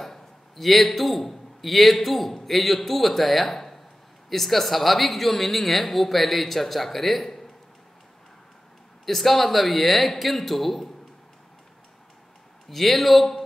ये तू ये तू, ये जो तू बताया, इसका स्वाभाविक जो मीनिंग है, वो पहले चर्चा करे। इसका मतलब ये है, किंतु ये लोग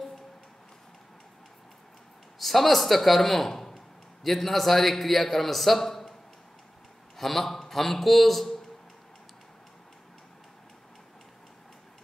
समस्त कर्मों, जितना सारे क्रियाकर्म सब हम, हमको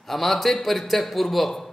हमारे परित्यक पूर्वक,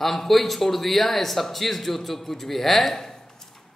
हमको ही छोड़ दिया, ये सब चीज़ जो तो कुछ भी है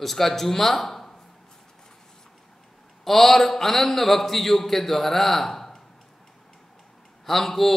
उसका जुमा और अनन्न भक्ति योग के द्वारा हमको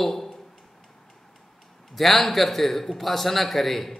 ध्यान करते, उपासना करे।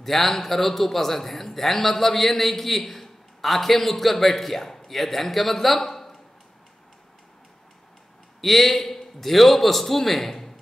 ध्यान करो तो उपासना, ध्यान ध्यान मतलब ये नहीं कि आँखें मुद कर बैठ गया यह ध्यान का मतलब ये ध्येय वस्तु में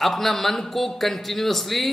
अपना मन को कंटिन्यूसली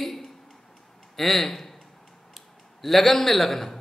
लगन में लगना।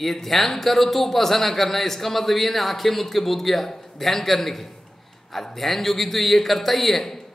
ये ध्यान करो तो उपासना करना इसका मतलब ये ना आँखें मुद के बोध गया। ध्यान करने के और ध्यान जोगी तो ये करता ही है।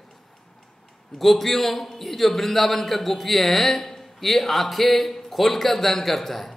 गोपियों, ये जो वृंदावन का गोपी हैं, ये आँखें खोलकर ध्यान करता है।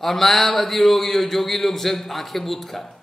और मायावादी लोग जो जोगी लोग से आँखें बूथ कर।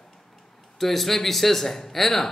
तो इसमें विशेष है है ना?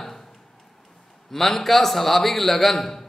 मन का स्वाभाविक लगन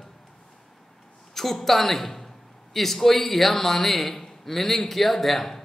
छूटता नहीं। इसको ही यह माने मीनिंग किया ध्यान।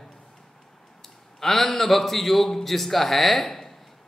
अनन्न भक्ति योग जिसका है,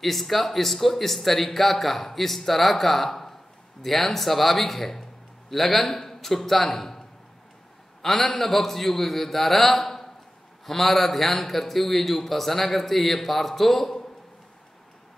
इसका, इसको इस तरीका का, इस तरह का ध्यान स्वाभाविक है। लगन छुटता नहीं। अनन्न भक्ति योग के द्वारा हमारा ध्यान करते हुए जो उपासना करते ये पार्थो,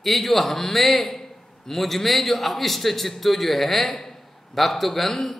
ये जो हमें, मुझमें जो अविष्ट चित्तो जो है, भक्तगण,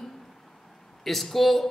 इसको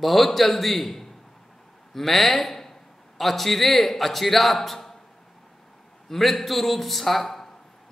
बहुत जल्दी मैं अचिरे, अचिरात। मृत्यु रूप सा,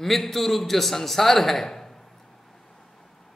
मृत्यु रूप जो संसार है,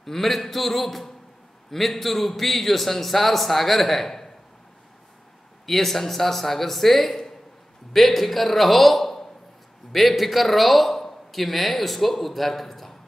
मृत्यु रूप, मृत्यु रूपी जो संसार सागर है, ये संसार सागर से बेफिक्र रहो बेफिक्र रहो कि मैं उसको उद्धार करता हूँ।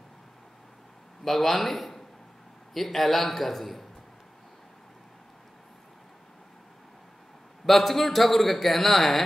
भगवान ने ये ऐलान कर दिया। भक्तिपुर ठाकुर का कहना है,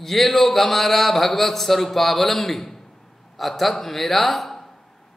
ये लोग हमारा भगवत स्वरूपावलंबी, अर्थात मेरा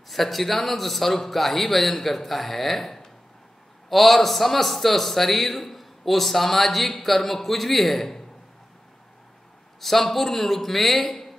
सच्चिदानंद स्वरूप का ही भजन करता है, और समस्त शरीर, वो सामाजिक कर्म कुछ भी है, संपूर्ण रूप में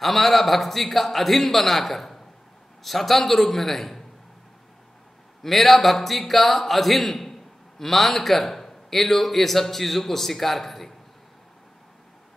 हमारा भक्ति का अधीन बनाकर, स्वतंत्र रूप में नहीं। मेरा भक्ति का अधीन मानकर ये लोग ये सब चीज़ों को स्वीकार करें।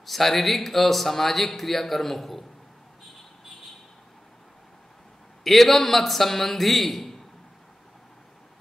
शारीरिक और सामाजिक क्रियाकर्म को। एवं मत संबंधी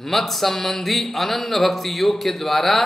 मत संबंधी अनन्न भक्ति योग के द्वारा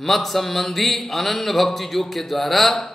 मत संबंधी अनन्न भक्ति योग के द्वारा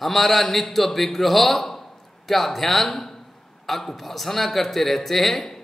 हमारा नित्य विग्रह का ध्यान उपासना करते रहते हैं।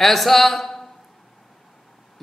ऐसा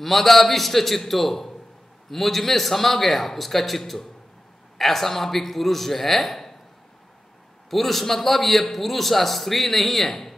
मदाविष्ट चित्तो मुझमें समा गया, उसका चित्त। ऐसा मापिक पुरुष जो है, पुरुष मतलब ये पुरुष स्त्री नहीं है।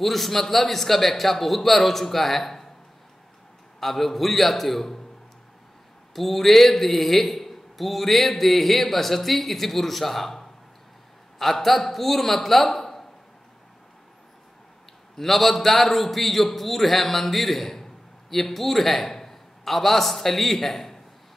पुरुष मतलब इसका व्याख्या बहुत बार हो चुका है। आप लोग भूल जाते हो। पूरे देहे पूरे देहे बसती इति पुरुष। अर्थात पूर मतलब नवद्वार रूपी जो पूर है, मंदिर है, ये पूर है आवास स्थली है,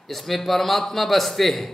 इसमें परमात्मा बसते हैं।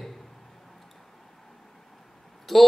तो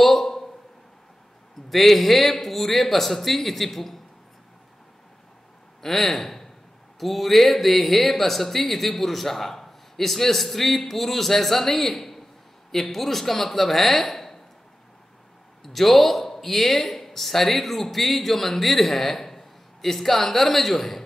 देहे पूरे बसती इति पूरे देहे बसती इति पुरुष। इसमें स्त्री पुरुष ऐसा नहीं है। ये पुरुष का मतलब है, जो ये शरीर रूपी जो मंदिर है, इसका अंदर में जो है।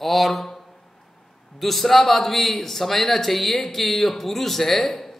और दूसरा बात भी समझना चाहिए कि ये पुरुष है,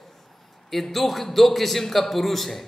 ये दो दो किस्म का पुरुष है,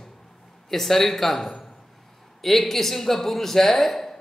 ये शरीर का अंदर। एक किस्म का पुरुष है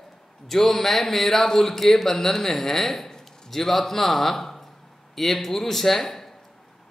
जो मैं, मेरा बोल के बंधन में है, जीवात्मा, ये पुरुष है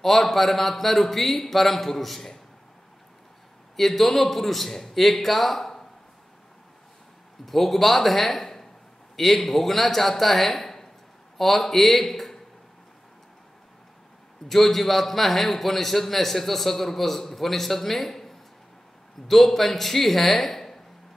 और परमात्मा रूपी परम पुरुष है। ये दोनों पुरुष है। एक का भोगवाद है, एक भोगना चाहता है और एक जो जीवात्मा है, उपनिषद में ऐसे तो सतर उपनिषद में दो पंछी है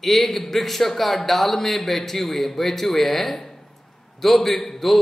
एक वृक्ष का डाल में बैठी हुए, बैठे हुए हैं। दो दो,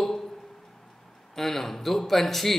है ना, दो पंछी।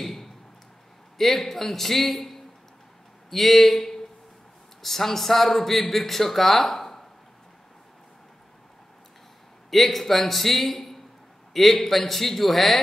एक पंछी ये संसार रूपी वृक्ष का, एक पंछी एक पंछी जो है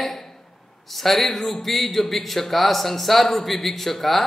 शरीर रूपी जो वृक्ष का संसार रूपी वृक्ष का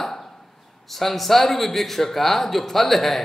संसार रूपी वृक्ष का जो फल है,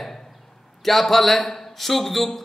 क्या फल है? सुख दुख।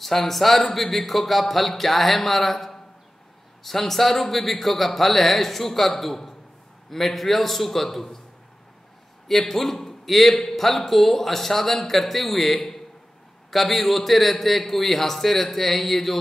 संसार रूपी वृक्ष का फल क्या है महाराज? संसार रूपी वृक्ष का फल है सुख और दुख मेटेरियल सुख और दुख। ये फूल, ये फल को आस्वादन करते हुए कभी रोते रहते हैं कोई हँसते रहते हैं, ये जो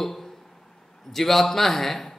जीवात्मा है,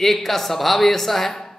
एक का स्वभाव ऐसा है।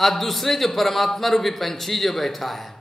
और दूसरे जो परमात्मा रूपी पंछी जो बैठा है,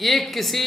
ये किसी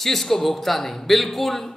चीज़ को भोगता नहीं। बिल्कुल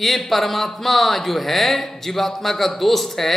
ये परमात्मा जो है, जीवात्मा का दोस्त है,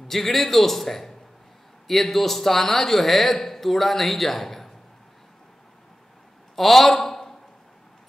जिगड़े दोस्त है, ये दोस्ताना जो है, तोड़ा नहीं जाएगा। और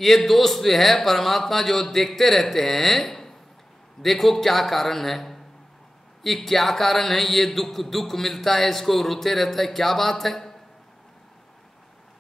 ये दोस्त जो है, परमात्मा जो देखते रहते हैं, देखो क्या कारण है। ये क्या कारण है? ये दुख दुख मिलता है, इसको रोते रहता है, क्या बात है?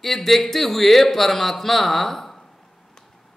ये देखते हुए परमात्मा,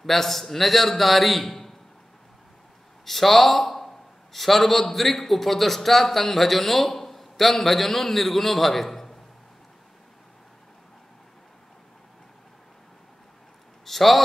बस नजरदारी, स सर्वद्रिक उपदृष्टा तंग भजनो तंग भजनो निर्गुणो भवित।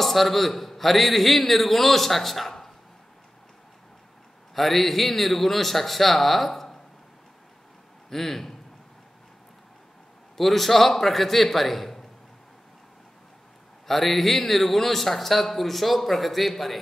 सर्व हरिर ही निर्गुणो साक्षात। हरि ही निर्गुणो साक्षात। हम्म। पुरुष प्रकृति परे। हरि ही निर्गुणो साक्षात पुरुषो प्रकृति परे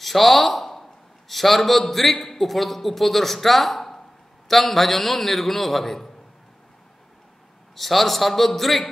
स सर्वोद्रिक उपद्रष्टा तंग भजनो निर्गुणो भवे सर सर्वोद्रिक,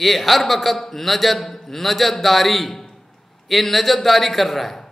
ये हर वक्त नज़र, नजरदारी, ये नजरदारी कर रहा है।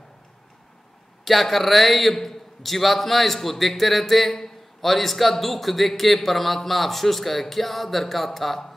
क्या कर रहा है? ये जीवात्मा इसको देखते रहते और इसका दुख देख के परमात्मा अफसोस कर क्या दरकार था?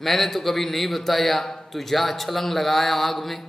मैंने तो कभी नहीं बताया तू जा छलंग लगाया आग में।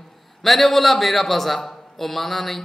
मैंने बोला, मेरा पास। वो माना नहीं।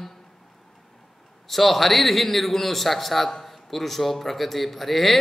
सो हरिर ही निर्गुणो साक्षात पुरुषो प्रकृति परे है।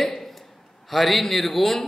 हरि निर्गुण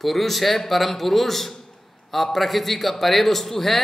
पुरुष है, परम पुरुष। प्रकृति का परे वस्तु है।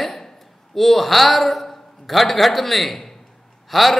वो हर घट घट में, हर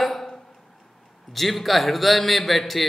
जीव का हृदय में बैठे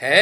है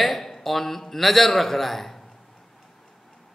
और नज़र रख रहा है।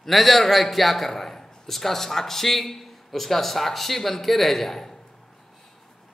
नज़र रहा क्या कर रहा है? उसका साक्षी उसका साक्षी बन के रह जाए।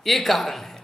ये कारण है।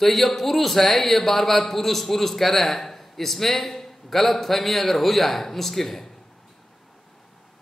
तो ये पुरुष है, ये बार बार पुरुष पुरुष कह रहे हैं, इसमें गलत फहमी अगर हो जाए, मुश्किल है।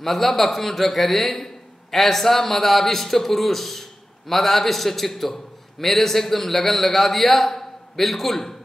मतलब भक्ति कह रहे हैं, ऐसा मदाविष्ट पुरुष, मदाविष्ट चित्त, मेरे से एकदम लगन लगा दिया, बिल्कुल।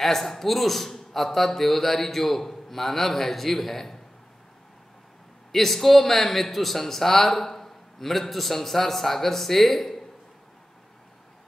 ऐसा पुरुष, अर्थात देवदारी जो मानव है, जीव है, इसको मैं मृत्यु संसार मृत्यु संसार सागर से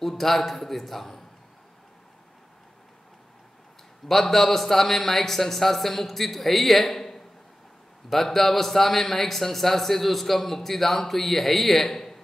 उद्धार कर देता हूँ। बद्ध अवस्था में माइक संसार से मुक्ति तो है ही है। बद्ध अवस्था में माइक संसार से जो उसका मुक्तिदान तो ये है ही है।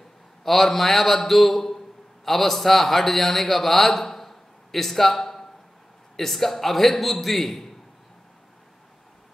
और मायाबद्ध अवस्था हट जाने का बाद इसका इसका अभेद बुद्धि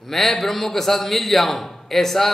मैं ब्रह्मों के साथ मिल जाऊँ, ऐसा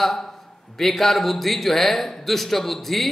बेकार बुद्धि जो है, दुष्ट बुद्धि,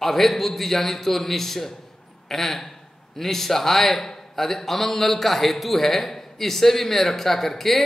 अभेद बुद्धि जानी तो निश निस्सहाय अमंगल का हेतु है, इससे भी मैं रक्षा करके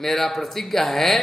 मेरा प्रतिज्ञा है,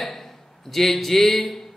जे जे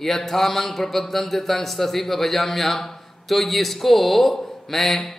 यथामंग प्रपदंत तंग स्थिति भजाम्याम। तो इसको मैं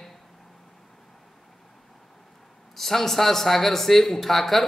संसार सागर से उठाकर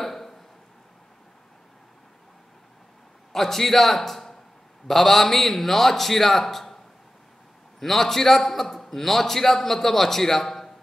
अचिरात, भवामी नौचिरात। नौचिरात मत, नौचिरात मतलब अचिरात।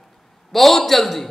बहुत जल्दी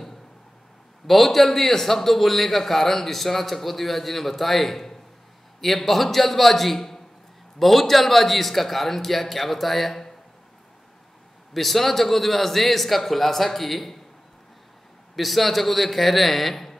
बहुत जल्दी ये शब्द बोलने का कारण विश्वनाथ चकोदेव जी ने बताए। ये बहुत जल्दबाजी बहुत जल्दबाजी इसका कारण क्या क्या बताया? विश्वनाथ चकोदेव ने इसका खुलासा की। विश्वनाथ चकोदेव कह रहे हैं,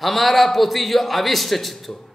हमारा पोती जो अविष्ट चित्त हो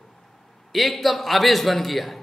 एकदम आवेश बन गया है।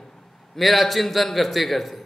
मेरा चिंतन करते करते,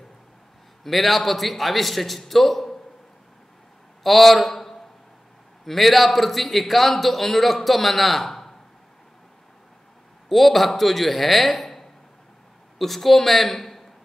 मेरा पति आविष्ट चित्तो और मेरा प्रति एकांत अनुरक्त मना, वो भक्तो जो है, उसको मैं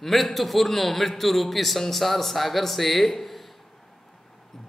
मृत्यु पूर्ण मृत्यु रूपी संसार सागर से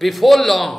बिफोर लॉन्ग,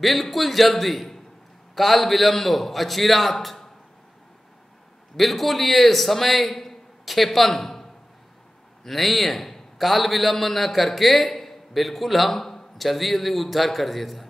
बिल्कुल जल्दी, काल विलंब, अचिरात बिल्कुल ये समय खेपन नहीं है। काल विलंब न करके बिल्कुल हम जल्दी जल्दी उद्धार कर देता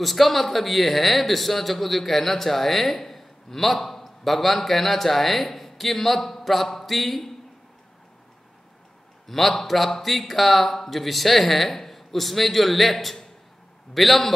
उसका मतलब ये है, विश्वनाथ चक्रवर्ती कहना चाहे, मत, भगवान कहना चाहे कि मत प्राप्ति मत प्राप्ति का जो विषय है, उसमें जो लेट विलंब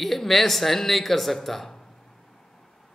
ये मैं सहन नहीं कर सकता।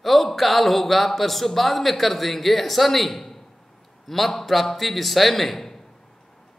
ओ, काल होगा, परसों बाद में कर देंगे, ऐसा नहीं। मत प्राप्ति विषय में।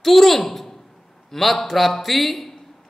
तुरंत मत प्राप्ति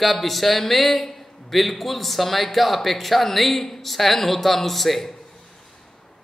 का विषय में बिल्कुल समय का अपेक्षा नहीं सहन होता मुझसे।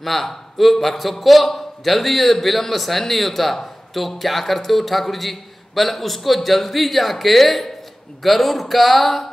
माँ भक्तों को जल्दी विलंब सहन नहीं होता तो क्या करते हो ठाकुर जी? बोले, उसको जल्दी जाके गरुड़ का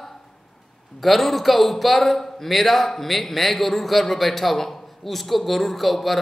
गरुड़ का ऊपर मेरा, मैं मैं गरुड़ का ऊपर बैठा हुआ, उसको गरुड़ का ऊपर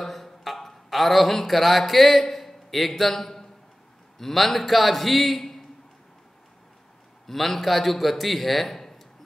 आरोहण करा के एकदम मन का भी, मन का जो गति है,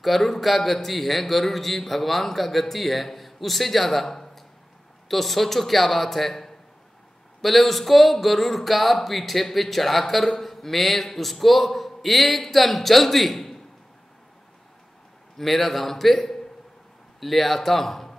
गरुड़ का गति है, गरुड़ जी भगवान का गति है, उससे ज़्यादा तो सोचो क्या बात है। बोले उसको गरुड़ का पीठे पे चढ़ाकर मैं उसको एकदम जल्दी मेरा धाम पे ले आता हूँ।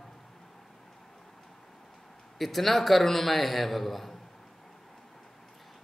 इतना करुणमय है भगवान।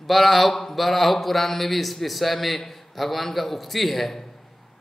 बराह बराह पुराण में भी इस विषय में भगवान का उक्ति है,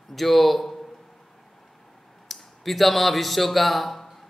जो पितामह विश्व का,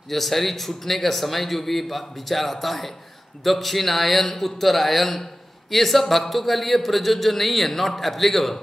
जो शरीर छूटने का समय जो भी विचार आता है, दक्षिणायन, उत्तरायन, ये सब भक्तों का लिए प्रयोज्य नहीं है नॉट एप्लीकेबल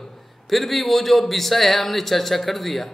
फिर भी वो जो विषय है, हमने चर्चा कर दिया।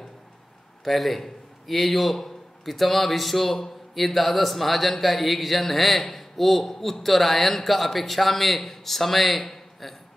पहले। ये जो पितमा विश्व, ये द्वादश महाजन का एक जन है, वो उत्तरायण का अपेक्षा में समय,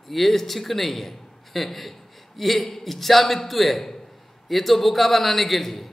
ये ठीक नहीं है। ये इच्छा मृत्यु है। ये तो बोका बनाने के लिए।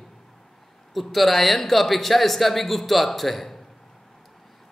उत्तरायण का अपेक्षा इसका भी गुप्त अर्थ है।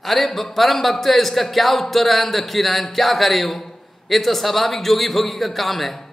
अरे, परम भक्त है इसका, क्या उत्तरायण दक्षिणायन क्या करे वो? ये तो स्वाभाविक जोगी भोगी का काम है।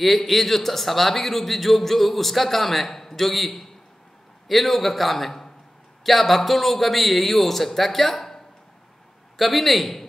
ये ये जो स्वाभाविक रूप से जो जो उसका काम है जोगी ये लोगों का काम है, क्या भक्तों लोगों का भी यही हो सकता क्या? कभी नहीं।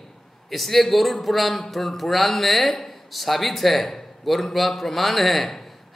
इसलिए गौरुड़ पुराण पुराण में साबित है, गौरुड़ प्रमाण है,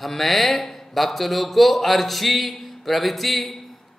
हमें भक्त लोगों को अर्ची, प्रवृत्ति,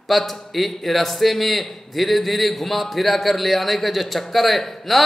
पथ रास्ते में धीरे धीरे घुमा फिरा कर ले आने का जो चक्कर है, ना,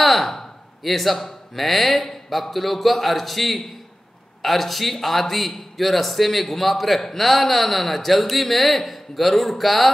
ये सब मैं भक्त लोगों को अर्ची अर्ची आदि जो रास्ते में घुमा फिर। ना ना ना ना, जल्दी में गरुड़ का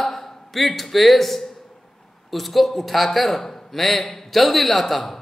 पीठ पे उसको उठाकर मैं जल्दी लाता हूँ।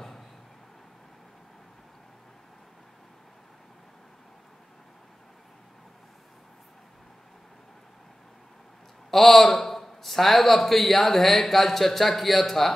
और शायद आपको याद है, कल चर्चा किया था,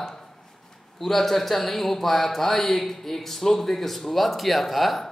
पूरा चर्चा नहीं हो पाया था, एक एक श्लोक दे के शुरुआत किया था।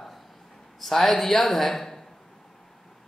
शायद याद है।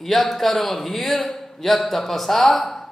यद कर्म भीर यद तपसा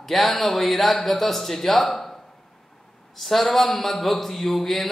ज्ञान वैराग्यत सर्व मदभक्ति योगेन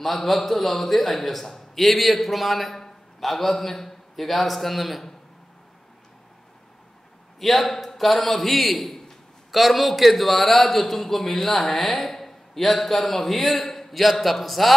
मद भक्त लभते अंजसा ये भी एक प्रमाण है, भागवत में ग्यारह स्कंद में। यद कर्म भी कर्मों के द्वारा जो तुमको मिलना है यद कर्म भीर यद तपसा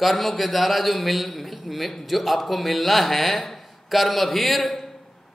कर्मों के द्वारा जो मिल, मिल, जो आपको मिलना है कर्म भीर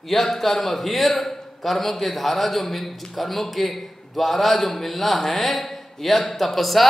यद कर्म भीर कर्मों के धारा जो मिल कर्मों के द्वारा जो मिलना है यद तपस्या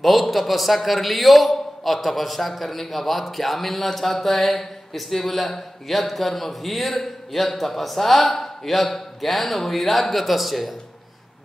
बहुत तपस्या कर लियो और तपस्या करने का बाद क्या मिलना चाहता है? इसलिए बोला यद कर्म भीर यद तपस्या यद ज्ञान वैराग्य तस्य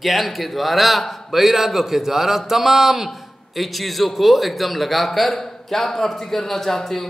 ज्ञान के द्वारा वैराग्य के द्वारा तमाम ये चीज़ों को एकदम लगाकर क्या प्राप्ति करना चाहते हो?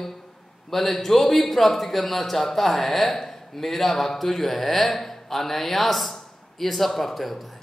बोले जो भी प्राप्ति करना चाहता है, मेरा भक्त जो है, अनायास ये सब प्राप्त होता है।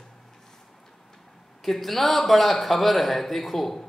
कितना बड़ा खबर है, देखो।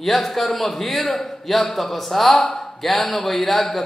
यद कर्म भीर यद तपसा, ज्ञान वैराग्य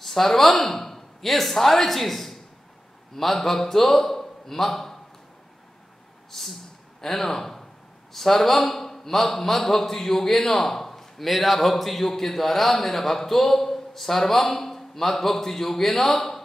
सर्वम ये सारे चीज़। मद भक्तो है ना? सर्वम मद भक्ति योगे न मेरा भक्ति योग के द्वारा मेरा भक्तो सर्वम मद भक्ति योगे न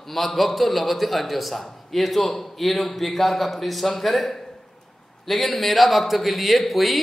मद भक्तो लभते अंजसा। ये तो ये लोग बेकार का परिश्रम करे, लेकिन मेरा भक्त के लिए कोई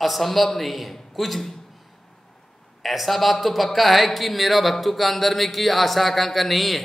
असंभव नहीं है, कुछ भी। ऐसा बात तो पक्का है कि मेरा भक्तों का अंदर में की आशा आकांक्षा नहीं है।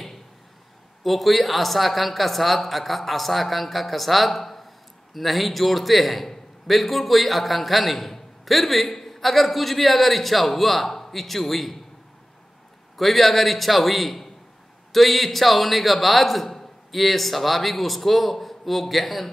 वो कोई आशा आकांक्षा साथ आशा आकांक्षा का साथ नहीं जोड़ते हैं। बिल्कुल कोई आकांक्षा नहीं। फिर भी अगर कुछ भी अगर इच्छा हुआ, इच्छु हुई, कोई भी अगर इच्छा हुई तो ये इच्छा होने के बाद ये स्वाभाविक उसको वो ज्ञान।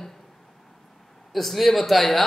इसलिए बताया,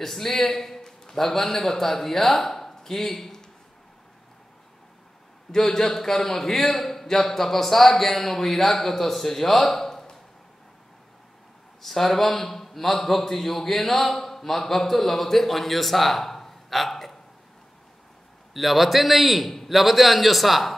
इसलिए भगवान ने बता दिया कि जो जत कर्म भीर, जब तपसा, ज्ञान वैराग्य जत सर्वम मद भक्ति योगे न मद भक्त लभते अंजसा लभते नहीं, लभते अंजसा।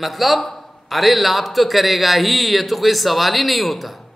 मतलब अरे, लाभ तो करेगा ही, ये तो कोई सवाल ही नहीं होता।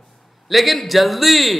लेकिन जल्दी,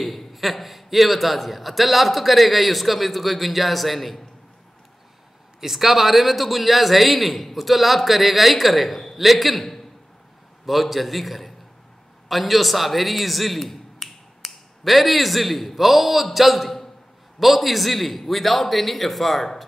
ये बता दिया। अतः लाभ तो करेगा ही, उसका भी तो कोई गुंजाइश है नहीं। इसका बारे में तो गुंजाइश है ही नहीं, वो तो लाभ करेगा ही करेगा, लेकिन बहुत जल्दी करेगा। अंजोसा वेरी इजीली वेरी इजीली बहुत जल्दी। बहुत इजीली विदाउट एनी एफर्ट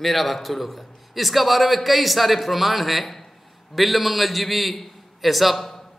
मेरा भक्त लोग का। इसका बारे में कई सारे प्रमाण हैं। बिल्ल मंगल जी भी ऐसा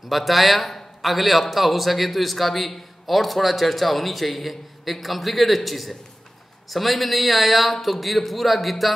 बताया, अगले हफ़्ता हो सके तो इसका भी और थोड़ा चर्चा होनी चाहिए। एक कॉम्प्लिकेटेड चीज़ है। समझ में नहीं आया तो गिर, पूरा गीता,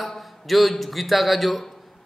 जो गीता का जो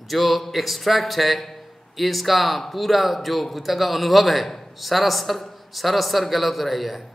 जो एक्सट्रैक्ट है, इसका पूरा जो गीता का अनुभव है सरासर सरासर गलत रह जाए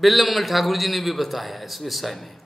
बिल्लमंगल ठाकुर जी ने भी बताया इस विषय में।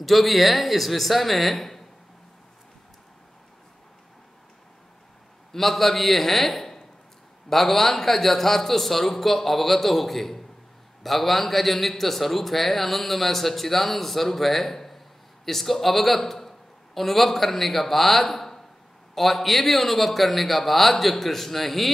जो भी है, इस विषय में मतलब ये है, भगवान का यथार्थ तो स्वरूप को अवगत होके, भगवान का जो नित्य स्वरूप है, आनंदमय सच्चिदानंद स्वरूप है, इसको अवगत अनुभव करने का बाद, और ये भी अनुभव करने का बाद जो कृष्ण ही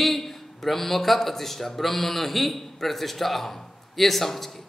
ब्रह्म का प्रतिष्ठा, ब्रह्म न ही प्रतिष्ठा अहम। ये समझ के।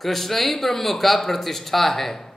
कृष्ण ही ब्रह्म का प्रतिष्ठा है।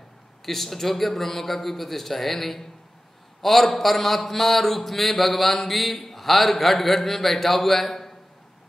कृष्ण छोड़ के ब्रह्म का कोई प्रतिष्ठा है नहीं। और परमात्मा रूप में भगवान भी हर घट घट में बैठा हुआ है।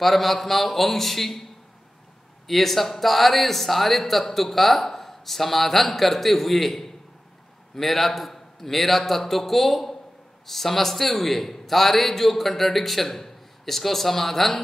परमात्मा अंशी ये सब तारे सारे तत्व का समाधान करते हुए मेरा मेरा तत्व को समझते हुए, तारे जो कंट्रडिक्शन इसको समाधान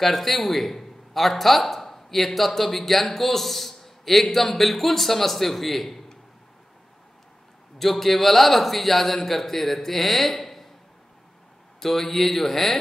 करते हुए, अर्थात ये तत्व विज्ञान को एकदम बिल्कुल समझते हुए, जो केवला भक्ति जाजन करते रहते हैं तो ये जो है,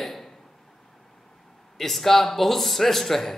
इसका बहुत श्रेष्ठ है।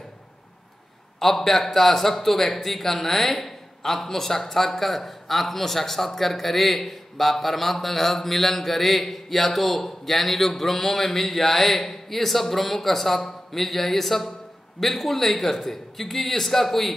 अव्यक्ताशक्त व्यक्ति का नए आत्म साक्षात्कार आत्म साक्षात्कार करे, बा परमात्मा के साथ मिलन करे, या तो ज्ञानी लोग ब्रह्मों में मिल जाए, ये सब ब्रह्मों का साथ मिल जाए, ये सब बिल्कुल नहीं करते, क्योंकि इसका कोई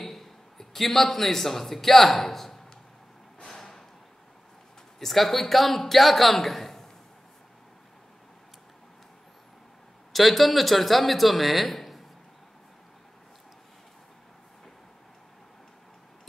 कीमत नहीं समझते। क्या है इसका? कोई काम, क्या काम का है? चैतन्य चरितमित में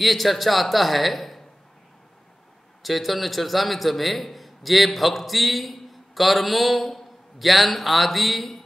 ये चर्चा आता है चैतन्य चरितमित में, जे भक्ति, कर्मों, ज्ञान आदि,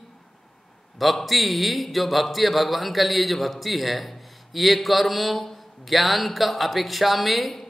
भक्ति जो भक्ति है, भगवान के लिए जो भक्ति है, ये कर्मों, ज्ञान का अपेक्षा में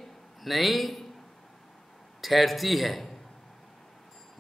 नहीं ठहरती है।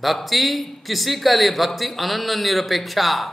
भक्ति किसी का लिए, भक्ति अनन्य निरपेक्षा।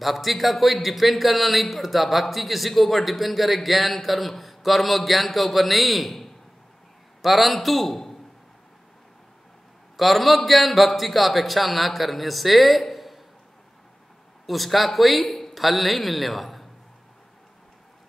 भक्ति का कोई डिपेंड करना नहीं पड़ता। भक्ति किसी के ऊपर डिपेंड करे, ज्ञान, कर्म कर्म ज्ञान के ऊपर नहीं। परंतु कर्म ज्ञान भक्ति का अपेक्षा ना करने से उसका कोई फल नहीं मिलने वाला।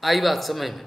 आई बात समय में?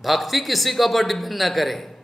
भक्ति किसी के ऊपर डिपेंड ना करे।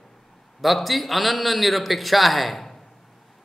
भक्ति अनन्य निरपेक्षा है।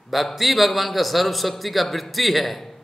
भक्ति भगवान का सर्वशक्ति का वृत्ति है।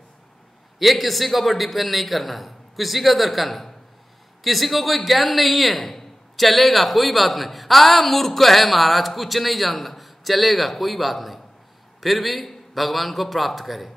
ये किसी के ऊपर डिपेंड नहीं करना है। किसी का दरकार नहीं। किसी को कोई ज्ञान नहीं है। चलेगा, कोई बात नहीं। आ, मूर्ख है महाराज, कुछ नहीं जानना चलेगा, कोई बात नहीं। फिर भी भगवान को प्राप्त करे।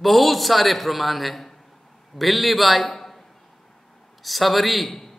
बहुत सारे प्रमाण हैं। भिल्ली बाई, सबरी,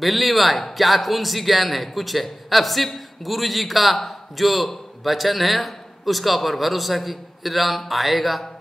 भिल्ली बाई, क्या कौन सी ज्ञान है? कुछ है। अब सिर्फ़ गुरु जी का जो वचन है, उसका ऊपर भरोसा की राम आएगा।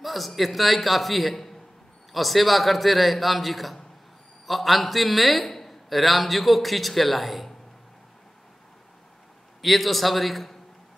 बस इतना ही काफ़ी है। और सेवा करते रहे राम जी का। और अंतिम में राम जी को खींच के लाए। ये तो सबरी का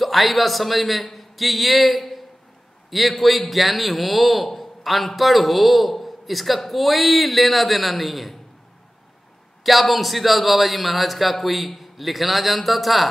तो आई बात समझ में कि ये ये कोई ज्ञानी हो, अनपढ़ हो, इसका कोई लेना देना नहीं है। क्या बंशीदास बाबा जी महाराज का कोई लिखना जानता था?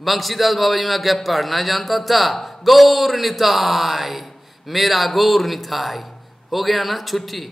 बंशीदास बाबा जी महाराज क्या पढ़ना जानता था? गौर निताई मेरा गौर निताई हो गया ना छुट्टी?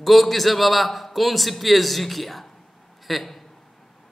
गौर किशोर बाबा, कौन सी पीएचडी किया? है?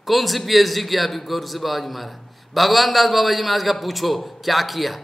कौन सी पीएचडी किया अभी गौर से बाबा जी महाराज? भगवान दास बाबा जी महाराज का पूछो, क्या किया?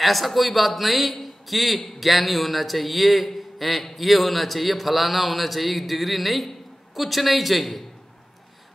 ऐसा कोई बात नहीं कि ज्ञानी होना चाहिए ये होना चाहिए, फलाना होना चाहिए डिग्री नहीं, कुछ नहीं चाहिए।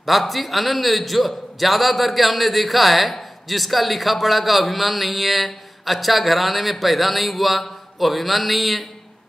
भक्ति अनन्य जो, ज़्यादातर के हमने देखा है जिसका लिखा पढ़ा का अभिमान नहीं है अच्छा घराने में पैदा नहीं हुआ, वो अभिमान नहीं है।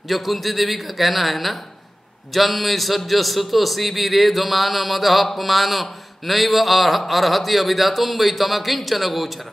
जो कुंती देवी का कहना है ना, जन्म ईश्वर्य सुतो शिवी रेधमान मद अपमान, नैव अर्हति अभिधातुम वही तमा किंचन गोचर।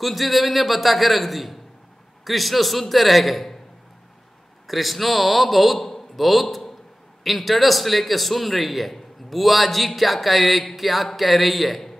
कुंती देवी ने बता के रख दी, कृष्ण सुनते रह गए। कृष्णो बहुत बहुत इंटरेस्ट लेके सुन रही है। बुआ जी क्या कह रही, क्या कह रही है?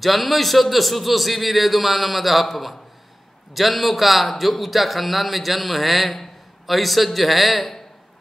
जन्म शुद्ध सुतो शिवी रेदुमान मदहपमा जन्म का जो ऊँचा खानदान में जन्म है ऐश्वर्य है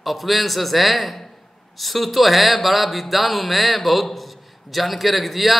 अफ्लुएंसेस है श्रुतो है, बड़ा विद्वान हूँ मैं, बहुत जान के रख दिया,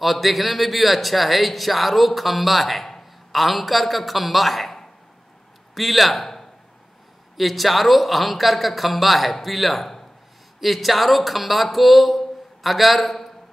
और देखने में भी अच्छा है चारों खंबा है, अहंकार का खंबा है, पीला। ये चारों अहंकार का खंबा है, पीला। ये चारों खंबा को अगर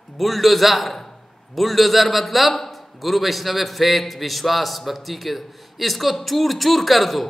बुलडोजर बुलडोजर मतलब गुरु वैष्णव फेत, विश्वास, भक्ति के, इसको चूर चूर कर दो।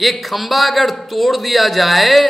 ये खंबा अगर तोड़ दिया जाए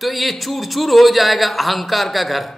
तो ये चूर चूर हो जाएगा अहंकार का घर।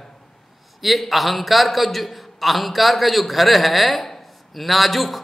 ये अहंकार का जो, अहंकार का जो घर है, नाजुक,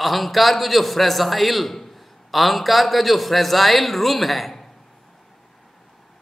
अहंकार को जो फ्रेजाइल, अहंकार का जो फ्रेजाइल रूम है,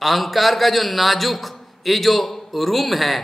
अहंकार का जो नाजुक, ये जो रूम है,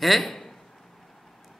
हैं?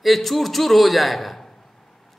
ये चूर चूर हो जाएगा।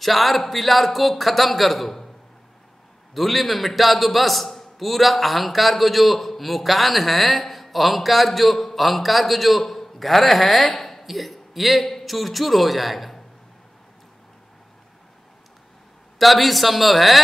चार पिलर को खत्म कर दो। धूली में मिटा दो बस। पूरा अहंकार को जो मुकान है, अहंकार जो, अहंकार को जो घर है, ये ये चूर चूर हो जाएगा। तभी संभव है,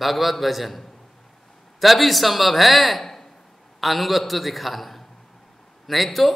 भगवत भजन, तभी संभव है अनुगत्व दिखाना। नहीं तो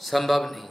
संभव नहीं।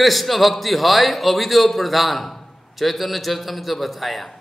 कृष्ण भक्ति है अविदेव प्रधान। चैतन्य चरित्र में तो बताया।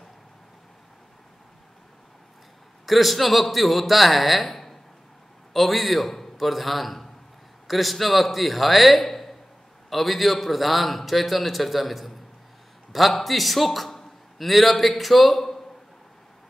कृष्ण भक्ति होता है, अविदेव प्रधान। कृष्ण भक्ति है अविदेव प्रधान, चैतन्य चरितमित। भक्ति सुख, निरपेक्षो,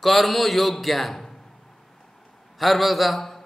कर्मो योग ज्ञान। हर वक्त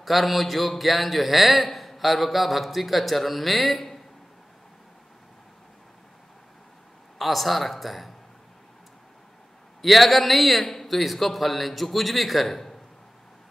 कर्म योग ज्ञान जो है, हर वक्त भक्ति का चरण में आशा रखता है। ये अगर नहीं है तो इसको फल नहीं, जो कुछ भी करे,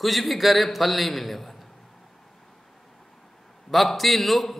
कुछ भी करे, फल नहीं मिलने वाला। भक्ति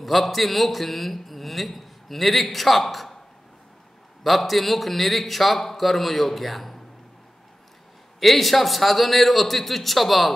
भक्ति मुख निरीक्षक, भक्ति मुख निरीक्षक कर्मयोग ज्ञान यही सब साधन अति तुच्छ बल।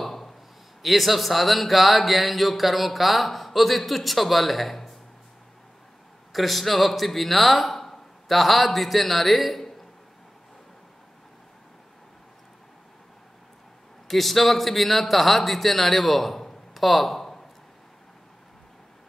ये सब साधन का ज्ञान जो कर्म का, अति तुच्छ बल है। कृष्ण भक्ति बिना तहा दीते नारे कृष्ण भक्ति बिना तहा दीते नारे बोल फल।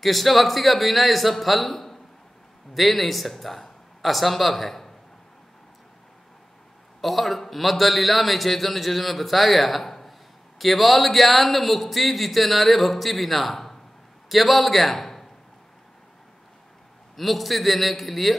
कृष्ण भक्ति का बिना ये सब फल दे नहीं सकता। असंभव है। और मध्य लीला में चैतन्य चैतन्य में बताया गया, केवल ज्ञान मुक्ति दीते नारे भक्ति बिना। केवल ज्ञान मुक्ति देने के लिए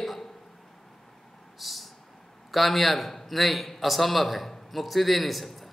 कामयाब नहीं, असंभव है, मुक्ति दे नहीं सकता।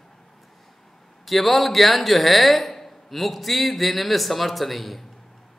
केवल ज्ञान जो है, मुक्ति देने में समर्थ नहीं है।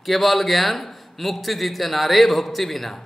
केवल ज्ञान, मुक्ति देते नारे, भक्ति बिना।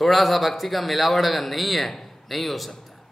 थोड़ा सा भक्ति का मिलावट अगर नहीं है, नहीं हो सकता।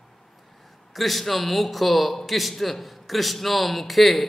कृष्ण मुखो कृष्ण कृष्णो मुखे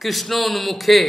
कृष्णोन्मुखे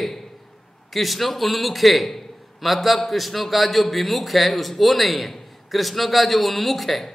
कृष्ण उन्मुखे। मतलब कृष्ण का जो विमुख है, उस वो नहीं है। कृष्ण का जो उन्मुख है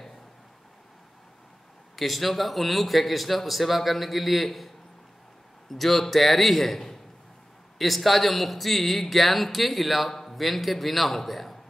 कृष्ण का उन्मुख है कृष्ण सेवा करने के लिए। जो तैयारी है, इसका जो मुक्ति ज्ञान के इलावेन के बिना हो गया।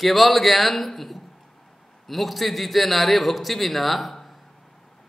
केवल ज्ञान मुक्ति दीते नारे भक्ति बिना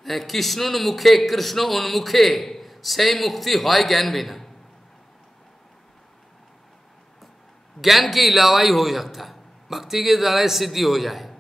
कृष्ण मुखे, कृष्ण उन्मुखे, सही मुक्ति हो ज्ञान बिना। ज्ञान के अलावा ही हो सकता है। भक्ति के द्वारा सिद्धि हो जाए।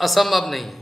असंभव नहीं है।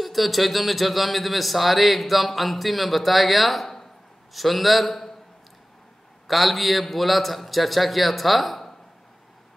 तो चैतन्य चरतामित में सारे एकदम अंतिम में बताया गया। सुंदर, काल भी ये बोला था, चर्चा किया था।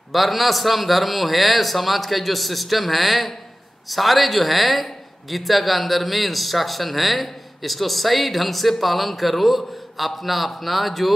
वर्णाश्रम धर्मो है, समाज का जो सिस्टम है, सारे जो है, गीता का अंदर में इंस्ट्रक्शन है, इसको सही ढंग से पालन करो, अपना अपना जो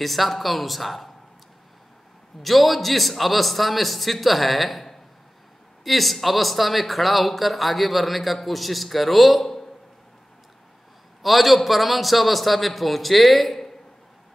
हिसाब का अनुसार। जो जिस अवस्था में स्थित है इस अवस्था में खड़ा होकर आगे बढ़ने का कोशिश करो। और जो परमंश अवस्था में पहुँचे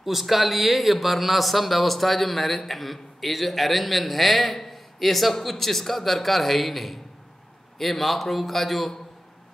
उसका लिए ये वर्णाश्रम व्यवस्था जो मैरिज ये जो अरेंजमेंट है ये सब कुछ इसका दरकार है ही नहीं। ये महाप्रभु का जो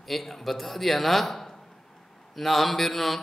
ए, बता दिया ना ना हम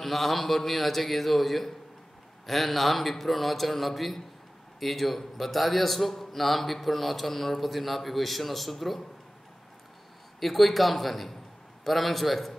ना हम वर्णी नचक ये जो है नाहम विप्रो नौचर नपी ये जो बता दिया श्लोक, नाम विप्र नौचन नरपति ना वैश्य शूद्रो, ये कोई काम का नहीं परमंश व्यक्ति।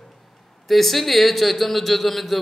तो इसीलिए चैतन्य ज्योत में तो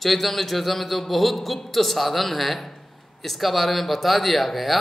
चैतन्य ज्योत में तो बहुत गुप्त साधन है, इसका बारे में बता दिया गया।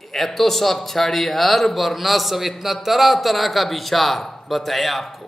एतो सब छाड़ी हर वर्णा सब इतना तरह तरह का विचार बताया आपको।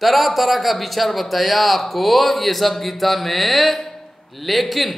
तरह तरह का विचार बताया आपको, ये सब गीता में, लेकिन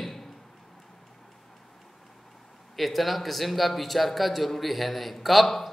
इतना किस्म का विचार का ज़रूरी है नहीं। कब?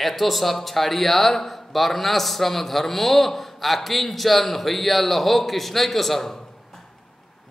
एतो सब छाड़ियार, वर्णाश्रम धर्मो, आकिंचन होइया लहो कृष्ण को शरण।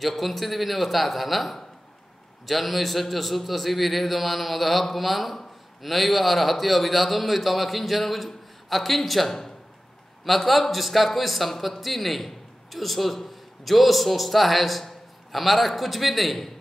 जो कुंती देवी ने बताया था ना, जन्म सज्ज सुत शिवी रेदमान मदहपमान नैव अर्हति अविदातम तम अकिंचन कुछ। अकिंचन मतलब जिसका कोई संपत्ति नहीं, जो सो, जो सोचता है, हमारा कुछ भी नहीं।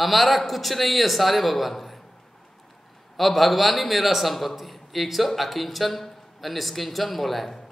हमारा कुछ नहीं है, सारे भगवान का और भगवान ही मेरा संपत्ति है। एक सौ अकिंचन निष्किंचन बोला है,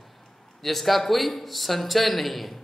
जिसका कोई संचय नहीं है।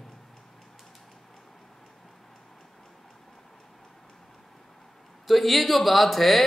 तो ये जो बात है,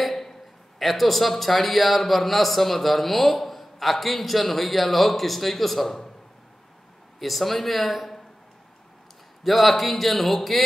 ए तो सब छाड़ियार सम धर्मो, अकिंचन होइया लहो कृष्ण को स्वर्ण ये समझ में आया? जब अकिंचन होके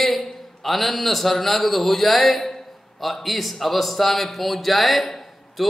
अनन्न शरणागत हो जाए और इस अवस्था में पहुँच जाए तो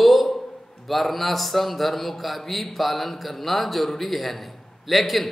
वर्णाश्रम धर्म का भी पालन करना ज़रूरी है नहीं। लेकिन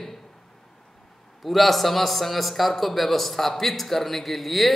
पूरा समाज संस्कार को व्यवस्थापित करने के लिए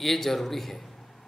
ये ज़रूरी है।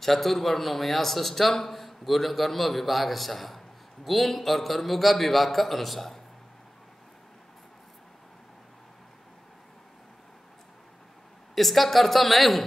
चतुर्वर्णमया सिस्टम गुण कर्म विभाग सह गुण और कर्मों का विभाग का अनुसार। इसका कर्ता मैं हूँ।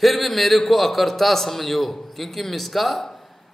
फिर भी मेरे को अकर्ता समझो, क्योंकि इसका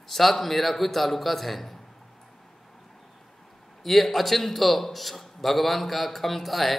साथ मेरा कोई ताल्लुकात है नहीं। ये अचिंत भगवान का क्षमता है।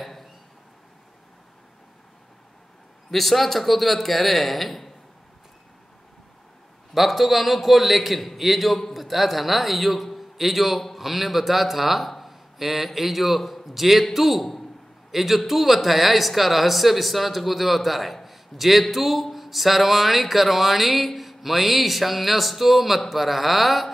विश्वनाथ चक्रवर्ती कह रहे हैं, भक्तगणों को, लेकिन ये जो बताया था ना, ये जो ये जो हमने बताया था ये जो जेतु ये जो तू बताया, इसका रहस्य विश्वनाथ चक्रवर्ती बता रहा है। जेतु सर्वाणी करवाणी मई संन्यस्तो मत्पर,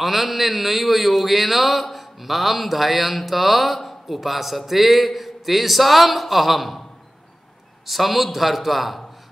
अनन्य नैव योगेन माम धायंत उपासते, तेसाम अहम। समुद्धर्वा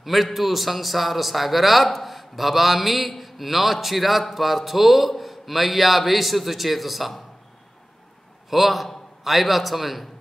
मृत्यु संसार सागरात, भवामी न चिरात पार्थो मैयावेशुत चेतसम। हो, आई बात समझ में?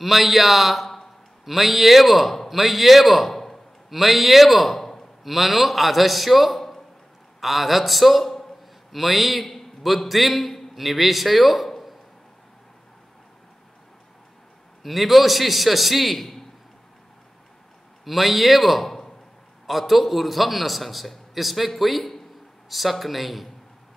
मैया मय्येव मय्येव मय्येव, मनो आधस्यो, आधत्सो, मयि बुद्धिम निवेशयो, निवोशिष्यसी, मय्येव, अतो ऊर्धम न संशय। इसमें कोई शक नहीं,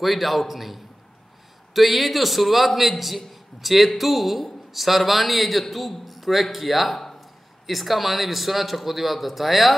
कोई डाउट नहीं। तो ये जो शुरुआत में जेतु सर्वाणी ये जो तू प्रयोग किया, इसका माने विश्वनाथ चकोदेवा बताया,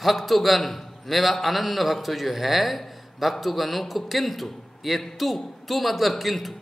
भक्तगण मेरा अनन्न भक्त जो है, भक्तगणों को किंतु, ये तू तू मतलब किंतु।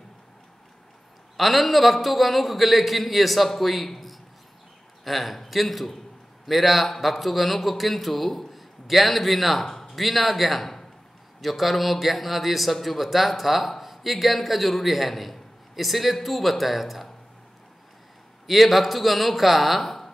अनन्य भक्तगणों को लेकिन ये सब कोई, है, किंतु। मेरा भक्तगणों को किंतु, ज्ञान बिना बिना ज्ञान, जो कर्म, ज्ञान आदि सब जो बताया था, ये ज्ञान का ज़रूरी है नहीं। इसीलिए तू बताया था। ये भक्तगणों का,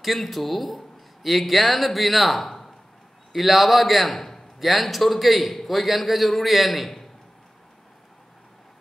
किंतु ये ज्ञान बिना, इलावा ज्ञान ज्ञान छोड़ के ही, कोई ज्ञान का ज़रूरी है नहीं।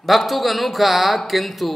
भक्तगणों का, किंतु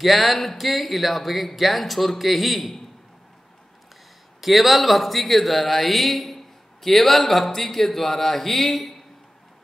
ज्ञान के इलावा, ज्ञान छोड़ के ही, केवल भक्ति के द्वारा ही, केवल भक्ति के द्वारा ही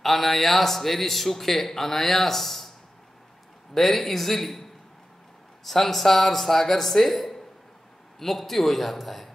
अनायास वेरी सुखे अनायास। वेरी इजीली संसार सागर से मुक्ति हो जाता है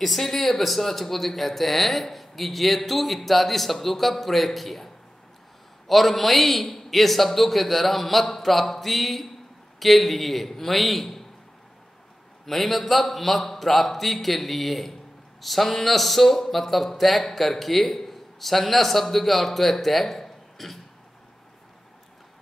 इसीलिए विश्वनाथ चकोदी कहते हैं कि जेतु इत्यादि शब्दों का प्रयोग किया और मई ये शब्दों के द्वारा मत प्राप्ति के लिए मई मई मतलब मत प्राप्ति के लिए संन्यासो मतलब त्याग करके संन्यास शब्द का अर्थ है त्याग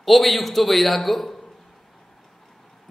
वो भी युक्त वैराग्य।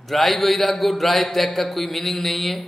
ड्राई वैराग्य, ड्राई त्याग का कोई मीनिंग नहीं है।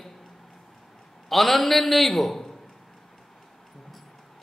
अनन्य नहीं वो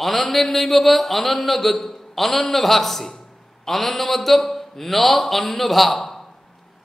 अनन्य नहीं वो अनन्न अनन्न भाव से। अनन्न मतलब न अन्न भाव।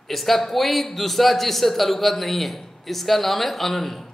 इसका कोई दूसरा चीज़ से ताल्लुकात नहीं है। इसका नाम है अनन्य।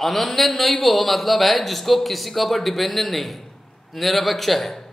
अनन्य नहीं वो मतलब है जिसको किसी का ऊपर डिपेंडेंट नहीं है। निरपेक्ष है।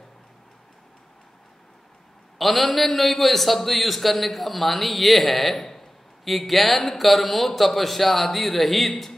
अनन्य नहीं वो शब्द यूज़ करने का मानी ये है कि ज्ञान, कर्मों, तपस्या आदि रहित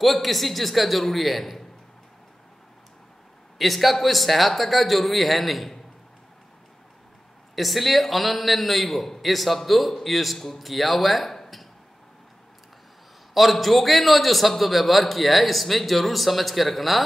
कोई किसी चीज़ का ज़रूरी है नहीं। इसका कोई सहायता का ज़रूरी है नहीं। इसलिए अनन्य नैव ये शब्द यूज़ किया हुआ है। और जोगे नो जो शब्द व्यवहार किया है, इसमें ज़रूर समझ के रखना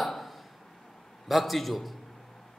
भक्ति योग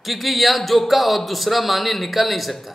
क्योंकि यहाँ जोग का और दूसरा माने निकल नहीं सकता।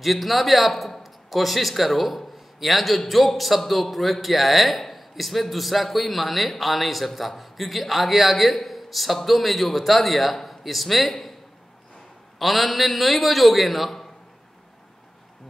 जितना भी आप कोशिश करो, यहाँ जो जोक शब्द प्रयोग किया है, इसमें दूसरा कोई माने आ नहीं सकता। क्योंकि आगे आगे शब्दों में जो बता दिया, इसमें अनन्य नहीं जोगे न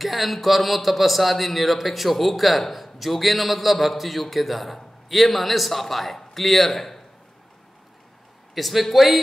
ज्ञान, कर्म तपस्यादि निरपेक्ष होकर जोगे न मतलब भक्ति योग के द्वारा। ये माने साफा है क्लियर है। इसमें कोई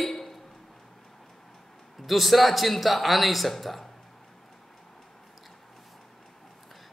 दूसरा चिंता आ नहीं सकता।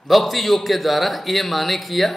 भक्ति योग के द्वारा ये माने किया,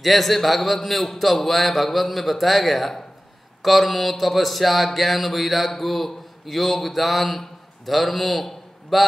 जैसे भागवत में उक्ता हुआ है, भागवत में बताया गया, कर्मो तपस्या, ज्ञान, वैराग्यो, योग, दान, धर्मो व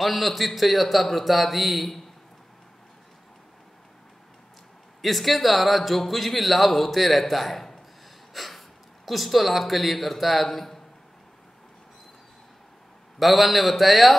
अन्न तीर्थ यथा, व्रतादि। इसके द्वारा जो कुछ भी लाभ होते रहता है, कुछ तो लाभ के लिए करता है आदमी। भगवान ने बताया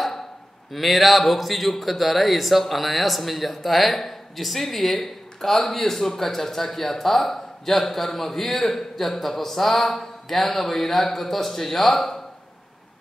मेरा भक्ति युग के द्वारा ये सब अनायास मिल जाता है। जिसीलिए काल भी ये श्लोक का चर्चा किया था जब कर्मवीर जब तपसा, ज्ञान वैराग्य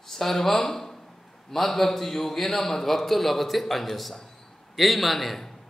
सर्वम मद भक्ति योगे न मद भक्त लभते अंजसा यही माने हैं।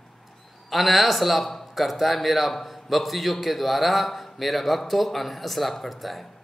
अनायास लाभ करता है मेरा भक्ति योग के द्वारा, मेरा भक्त अनायास लाभ करता है।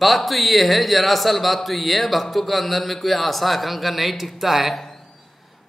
बात तो ये है, जरासल बात तो ये है, भक्तों का अंदर में कोई आशा आकांक्षा नहीं टिकता है।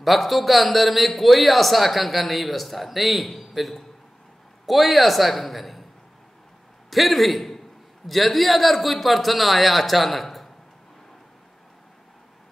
भक्तों का अंदर में कोई आशा आकांक्षा नहीं बसता। नहीं, बिल्कुल। कोई आशा आकांक्षा नहीं। फिर भी, यदि अगर कोई प्रार्थना आया अचानक,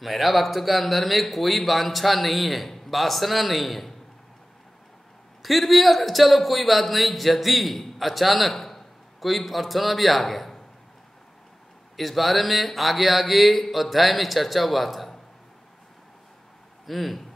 मेरा भक्त का अंदर में कोई बांछा नहीं है, वासना नहीं है, फिर भी अगर चलो कोई बात नहीं, यदि अचानक कोई प्रार्थना भी आ गया इस बारे में आगे आगे अध्याय में चर्चा हुआ था। हम्म।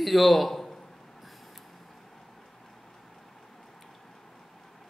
ये जो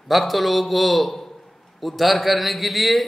भक्त लोगों को उद्धार करने के लिए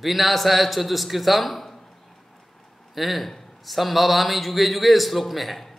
विनाशाय चतुष्कृतम संभवामी जुगे जुगे श्लोक में है।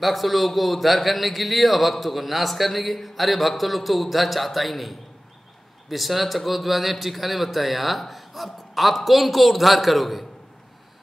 भक्त लोगों को उद्धार करने के लिए और भक्तों को नाश करने के अरे भक्त लोग तो उद्धार चाहता ही नहीं। विश्वनाथ चकोद्वा ने टीका ने बताया आप, आप कौन को उद्धार करोगे?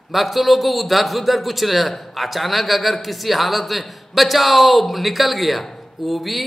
भक्त लोग को उद्धार सुधार कुछ नहीं अचानक अगर किसी हालत में बचाओ निकल गया वो भी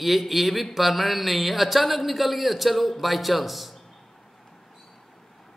ये ये भी परमानेंट नहीं है। अचानक निकल गया चलो बाई चांस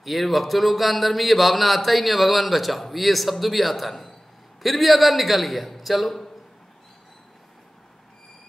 ये भक्त लोग का अंदर में ये भावना आता ही नहीं है भगवान बचाओ। ये शब्द भी आता नहीं। फिर भी अगर निकल गया, चलो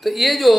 तो ये जो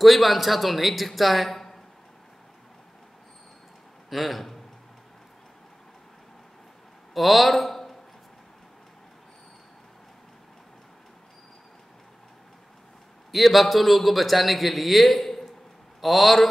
कोई वांछा तो नहीं टिकता है हम्म। और ये भक्तों लोगों को बचाने के लिए और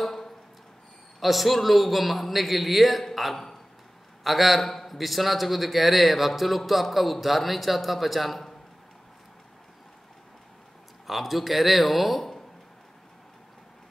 असुर लोगों को मारने के लिए अगर विश्वनाथ चकोद कह रहे हैं, भक्त लोग तो आपका उद्धार नहीं चाहता बचाना आप जो कह रहे हो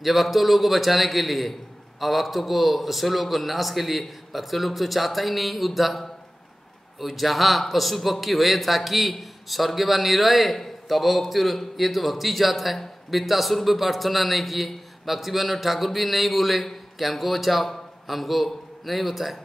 जब भक्तों लोगों को बचाने के लिए, और भक्तों को असुरों को नाश के लिए, भक्त लोग तो चाहता ही नहीं उद्धार। जहाँ पशु पक्षी हुए था कि स्वर्ग व निरय तब भक्ति, ये तो भक्ति चाहता है। वित्तासुर भी प्रार्थना नहीं किए। भक्ति बनो ठाकुर भी नहीं बोले कि हमको बचाओ, हमको नहीं बताए।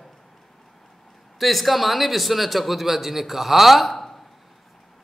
तो इसका माने विश्वनाथ चकोतिवाद जी ने कहा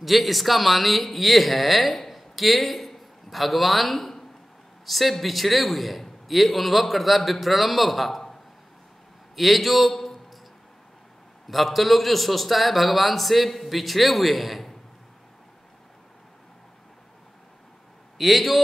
जे इसका माने ये है कि भगवान से बिछड़े हुए हैं। ये अनुभव करता है विप्रलंब भाव। ये जो भक्त लोग जो सोचता है भगवान से बिछड़े हुए हैं, ये जो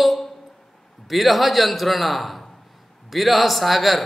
विरह यंत्रणा, विरह सागर,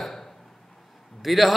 विरह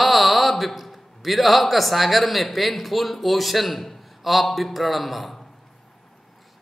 विरह का सागर में पेनफुल ओशन ऑफ़ विप्रणम्मा।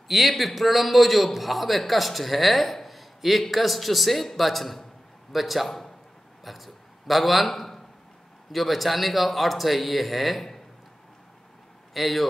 ये विप्रणम्ब जो भाव है, कष्ट है, ये कष्ट से बचना, बचाओ। भगवान, जो बचाने का अर्थ है ये है, ये जो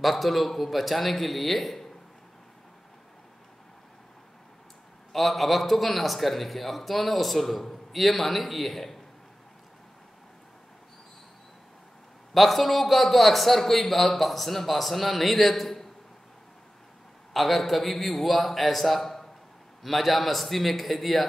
भक्त लोग को बचाने के लिए और अभक्तों को नाश करने के अभक्तों ने उसो लोग, ये माने ये है। भक्त लोगों का तो अक्सर कोई वासना वासना नहीं रहती। अगर कभी भी हुआ ऐसा मज़ा मस्ती में कह दिया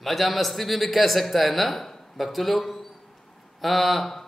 मज़ा मस्ती में भी कह सकता है ना, भक्त लोग? हाँ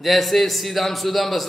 जैसे सीधाम सुदाम बस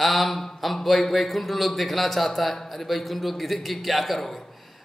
हम हम वैकुंठ लोग देखना चाहता है। अरे वैकुंठ लोग की क्या करोगे?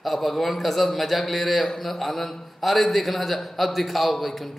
अब भगवान का साथ मज़ाक ले रहे अपना आनंद। अरे देखना चाह, अब दिखाओ वैकुंठ।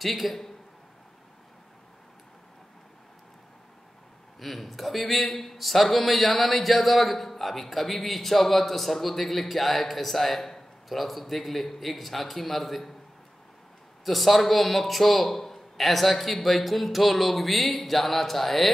ठीक है? कभी भी स्वर्ग में जाना नहीं चाहता अभी कभी भी इच्छा हुआ तो स्वर्ग देख ले क्या है, कैसा है। थोड़ा तो देख ले, एक झांकी मार दे। तो स्वर्ग, मोक्षो, ऐसा कि वैकुंठो लोग भी जाना चाहे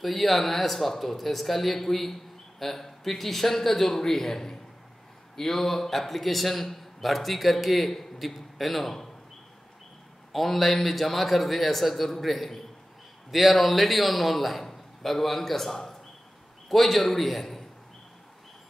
तो ये अनायास वक्त होते हैं। इसका लिए कोई पिटिशन का ज़रूरी है नहीं। यो एप्लीकेशन भर्ती करके यू नो ऑनलाइन में जमा कर दे, ऐसा ज़रूर है they are already on online भगवान के साथ। कोई ज़रूरी है नहीं।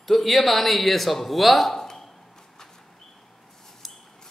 तो ये माने ये सब हुआ।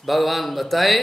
भगवान बताए,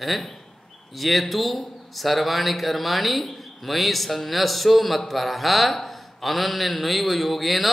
हैं? ये तू सर्वाणी कर्माणी मई संन्यासो मत्पर अनन्य नैव योगेन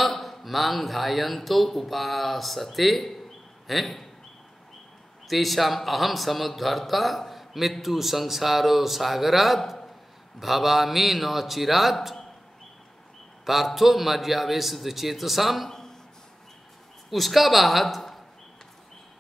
मांग धायंतो उपासते, हैं? तेषाम अहम समुद्धर्ता मृत्यु संसारो सागरात भवामी न चिरात पार्थो मर्यावेश चेतसाम। उसका बाद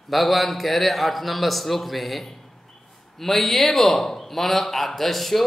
भगवान कह रहे आठ नंबर श्लोक में मय्येव मन आदस्यो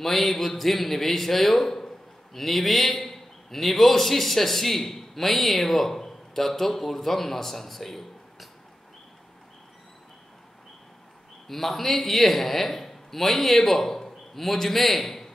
मयि बुद्धि निवेशयो, निवे निवोशिष्यसी, मयि एव तत्व ऊर्धम न संशयो। माने ये है मई एव मुझमें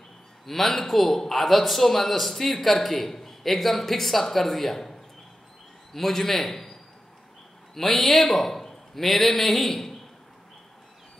मन को आदत्सो मन स्थिर करके एकदम फिक्स अप कर दिया। मुझमें। मई एव मेरे में ही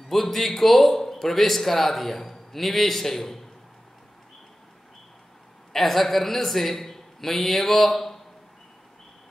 बुद्धि को प्रवेश करा दिया। निवेश ऐसा करने से मैं ये वो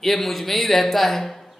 ये मुझमें ही रहता है।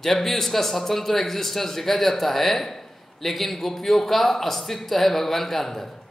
जब भी उसका स्वतंत्र एग्जिस्टेंस दिखा जाता है, लेकिन गोपियों का अस्तित्व है भगवान का अंदर।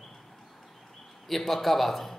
ये पक्का बात है।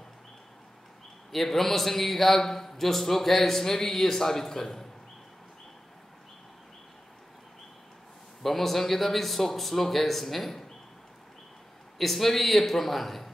ये ब्रह्म संगी का जो श्लोक है, इसमें भी ये साबित कर ब्रह्म संगीता भी श्लोक है इसमें। इसमें भी ये प्रमाण है।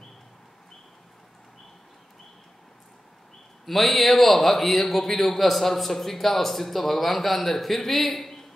मई है एवं ये गोपी लोग का सर्वशक्ति का अस्तित्व भगवान का अंदर, फिर भी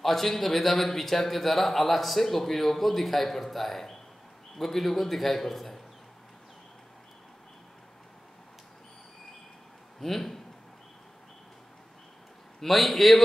अचिंत भेदाभेद विचार के द्वारा अलग से गोपी लोगों को दिखाई पड़ता है। गोपी लोगों को दिखाई पड़ता है हम्म मई एव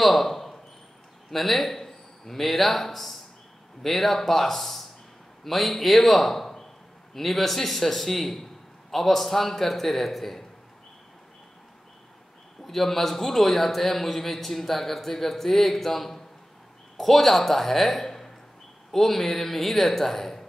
मैंने मेरा मेरा पास। मई एव निवसी शशि अवस्थान करते रहते हैं। जब मशगूल हो जाते हैं, मुझमें चिंता करते करते एकदम खो जाता है, वो मेरे में ही रहता है।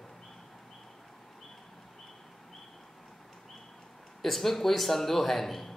इसमें कोई संदेह है नहीं।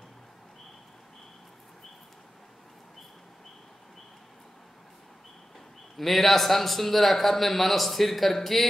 मेरा सन सुंदर आकार में मन स्थिर करके,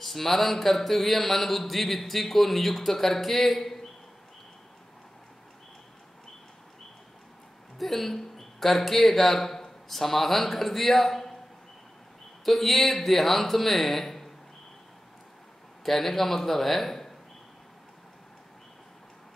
स्मरण करते हुए मन बुद्धि वित्ती को नियुक्त करके, दिन करके अगर समाधान कर दिया तो ये देहांत में कहने का मतलब है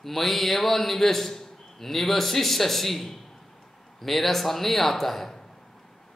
मई एवं निवेश निवशी शशि मेरा सामने ही आता है।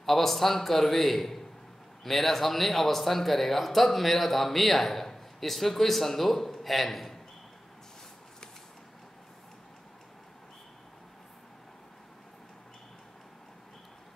अवस्थान करवे। मेरा सामने अवस्थान करेगा, तब मेरा धाम में आएगा। इसमें कोई संदेह है नहीं।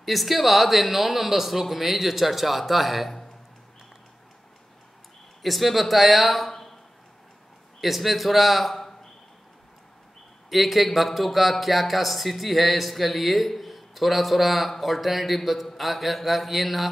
इसके बाद इन नौ नंबर श्लोक में जो चर्चा आता है, इसमें बताया, इसमें थोड़ा एक एक भक्तों का क्या क्या स्थिति है इसके लिए थोड़ा थोड़ा ऑल्टरनेटिव ये ना,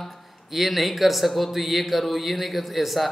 ये नहीं कर सको तो ये करो, ये नहीं कर, ऐसा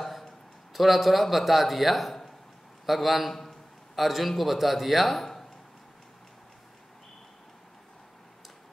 थोड़ा थोड़ा बता दिया। भगवान अर्जुन को बता दिया।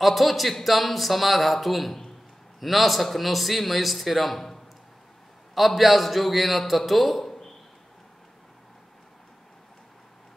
अथो चित्तम समाधातुम, न शक्नोसी मई स्थिरम। अभ्यास जोगे न ततो,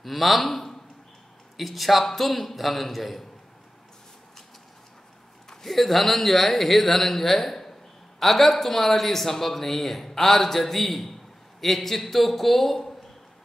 मम इच्छाप्तुम धनंजय। हे धनंजय हे धनंजय, अगर तुम्हारा लिए संभव नहीं है आर यदि ये चित्तों को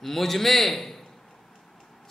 मुझमें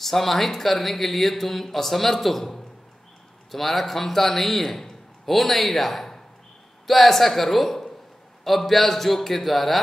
समाहित करने के लिए तुम असमर्थ हो, तुम्हारा क्षमता नहीं है, हो नहीं रहा है तो ऐसा करो, अभ्यास योग के द्वारा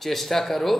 चेष्टा करो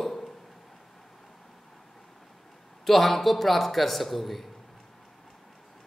तो हमको प्राप्त कर सकोगे।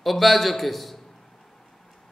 अभ्यास योग के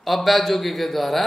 अभ्यास योग के द्वारा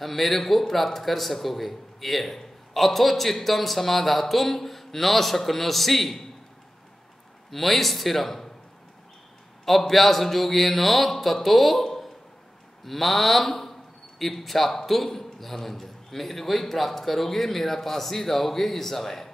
हम मेरे को प्राप्त कर सकोगे। ये अथो चित्तम समाधातुम न शकनोसी। मई स्थिरम। अभ्यास जोगे न ततो माम इच्छाप्तुम धनंजय। मेरे को ही प्राप्त करोगे, मेरा पास ही रहोगे, ये सब है।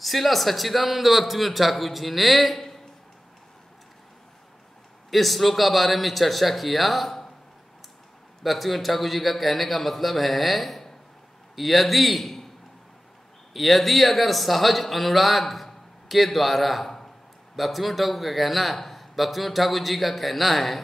शिला सच्चिदानंद भक्ति ठाकुर जी ने इस श्लोक का बारे में चर्चा किया। भक्ति ठाकुर जी का कहने का मतलब है, यदि यदि अगर सहज अनुराग के द्वारा भक्तिमोहन ठाकुर का कहना है भक्ति ठाकुर जी का कहना है,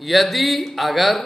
यदि अगर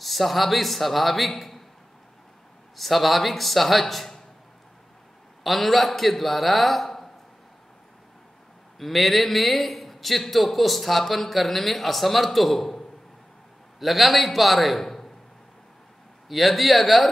स्वाभाविक स्वाभाविक स्वाभाविक सहज अनुराग के द्वारा मेरे में चित्तों को स्थापन करने में असमर्थ हो, लगा नहीं पा रहे हो। यदि अगर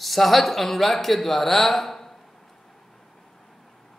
सहज अनुराग के द्वारा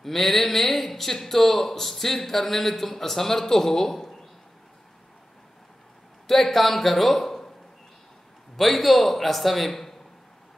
मेरे में चित्त स्थिर करने में तुम असमर्थ हो तो एक काम करो वैदो रास्ता में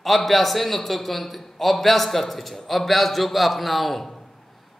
अभ्यास है न तो अभ्यास करते चलो। अभ्यास जो को अपनाओ,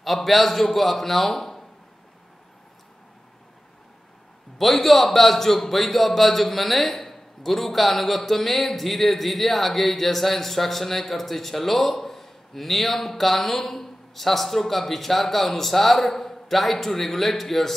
अभ्यास जो को अपनाओ वैध अभ्यास योग वैध अभ्यास योग मैंने गुरु का अनुगत्व में धीरे धीरे आगे जैसा इंस्ट्रक्शन है करते चलो। नियम, कानून, शास्त्रों का विचार का अनुसार ट्राई टू रेगुलेट योर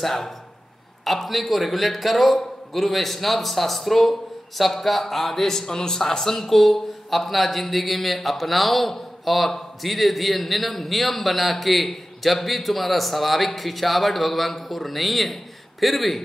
अपने को रेगुलेट करो। गुरु वैष्णव, शास्त्रों, सबका आदेश, अनुशासन को अपना ज़िंदगी में अपनाओ और धीरे धीरे नियम नियम बना के जब भी तुम्हारा स्वाभाविक खिंचावट भगवान को नहीं है, फिर भी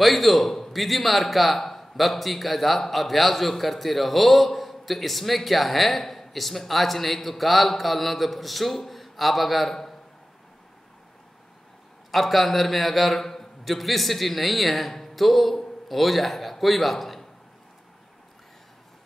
वैदो विधि मार्ग का भक्ति का अभ्यास जो करते रहो तो इसमें क्या है? इसमें आज नहीं तो काल काल न तो परशु। आप अगर, आपका अंदर में अगर डुप्लिसिटी नहीं है तो हो जाएगा, कोई बात नहीं।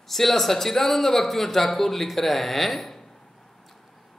शिला सच्चिदानंद भक्ति ठाकुर लिख रहे हैं,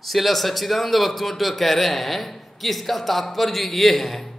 शिला सच्चिदानंद भक्ति कह रहे हैं कि इसका तात्पर्य ये है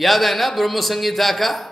याद है ना ब्रह्म संगीता का?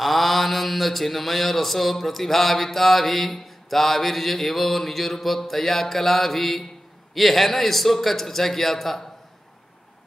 आनंद चिन्मय रसो प्रतिभाविता भी तावीर्ज एवो निज रूप तया कला भी। ये है ना, इस श्लोक का चर्चा किया था।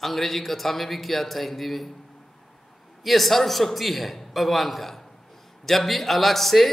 अंग्रेज़ी कथा में भी किया था, हिंदी में। ये सर्वशक्ति है भगवान का। जब भी अलग से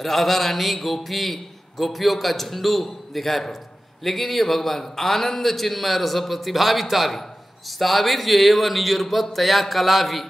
राधा रानी, गोपी, गोपियों का झंडू दिखाई पड़ता। लेकिन ये भगवान आनंद चिन्मय रस प्रतिभाविता भी। स्थाविर जो एवं निज रूप तया कला भी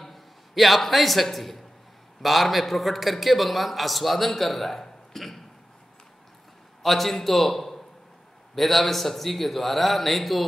ये अपना ही शक्ति है। बाहर में प्रकट करके भगवान आस्वादन कर रहा है। अचिंतो भेदावेद शक्ति के द्वारा, नहीं तो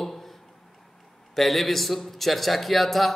पहले भी चर्चा किया था,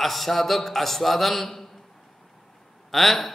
आस्वादक आस्वादन, है?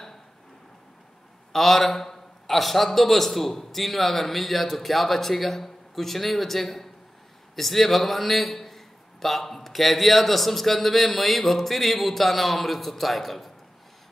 और असाध्य वस्तु तीनों अगर मिल जाए तो क्या बचेगा? कुछ नहीं बचेगा। इसलिए भगवान ने कह दिया, दसम स्कंद में मई भक्ति ही भूता नाम अमृतत्वाय कल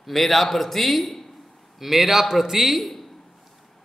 मेरा प्रति मेरा प्रति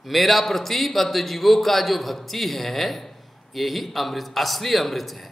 मेरा प्रति बद्ध जीवों का जो भक्ति है, यही अमृत, असली अमृत है।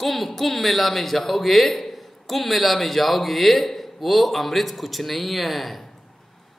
कुंभ कुंभ मेला में जाओगे, कुंभ मेला में जाओगे, वो अमृत कुछ नहीं है।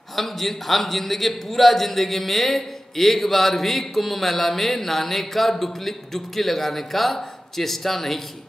हम जिन हम ज़िंदगी, पूरा ज़िंदगी में एक बार भी कुंभ मेला में नहाने का डुप्ली, डुबकी लगाने का चेष्टा नहीं की।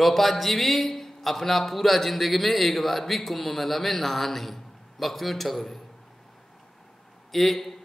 प्रभुपाद जी भी अपना पूरा ज़िंदगी में एक बार भी कुंभ मेला में नहा नहीं, भक्ति में ठगोरे ये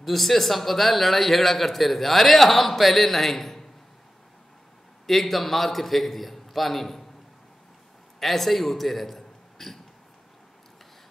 दूसरे संप्रदाय लड़ाई झगड़ा करते रहते अरे, हम पहले नहाएँगे। एकदम मार के फेंक दिया, पानी में। ऐसा ही होते रहता।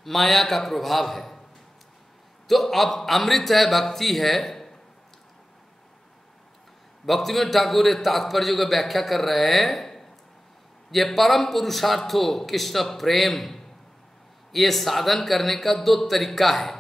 माया का प्रभाव है। तो अब अमृत है, भक्ति है। भक्ति में ठाकुर तात्पर्य को व्याख्या कर रहे हैं। ये परम पुरुषार्थो कृष्ण प्रेम, ये साधन करने का दो तरीका है।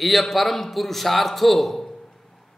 ये परम पुरुषार्थो,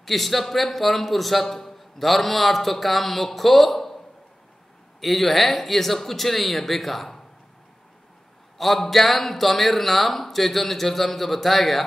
कृष्ण प्रेम, परम पुरुषार्थ धर्म, अर्थ, काम मुखो ये जो है, ये सब कुछ नहीं है, बेकार। अज्ञान तमेर नाम, चैतन्य चौथा में तो बताया गया,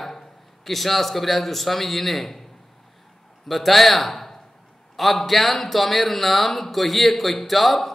कृष्णदास कविराज गोस्वामी जी ने बताया, अज्ञान तमेर नाम कहिए कैतव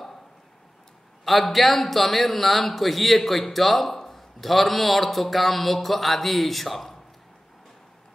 अज्ञान तमेर नाम कहिए कैतव धर्म, अर्थ, काम मुख आदि यही सब।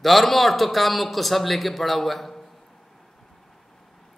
धर्म, अर्थ, काम मुख सब लेके पड़ा हुआ है।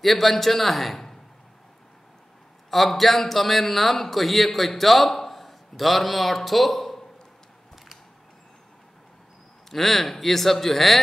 ये वंचना है। अज्ञान तमेर नाम कहिए कैतव धर्म, अर्थो ये सब जो है,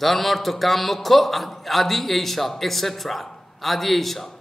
धर्म, अर्थ, काम मुख्य आदि यही सब एक्सेट्रा आदि यही सब।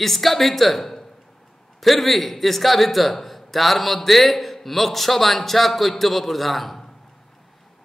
इसका भीतर फिर भी इसका भीतर, तार मध्य मोक्ष वांछा कैतव प्रधान।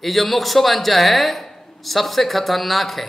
ये जो मोक्ष वांछा है, सबसे खतरनाक है।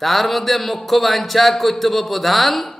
तार मध्य मुख्य वांछा कैतव प्रधान,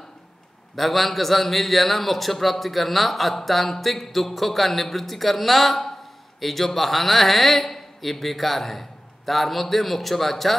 भगवान के साथ मिल जाना, मोक्ष प्राप्ति करना अत्यांतिक दुखों का निवृत्ति करना, ये जो बहाना है, ये बेकार है। तार मध्य मोक्ष बाचा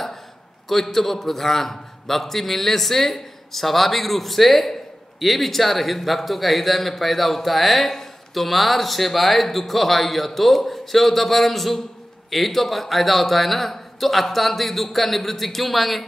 कोत्व प्रधान। भक्ति मिलने से, स्वाभाविक रूप से ये विचार भक्तों का हृदय में पैदा होता है, तुम्हार सेवाए दुख है तो से होता परम सुख यही तो पैदा होता है ना? तो अत्यांतिक दुख का निवृत्ति क्यों मांगे?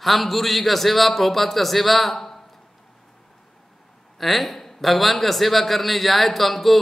हम गुरु जी का सेवा प्रभुपात का सेवा, है? भगवान का सेवा करने जाए तो हमको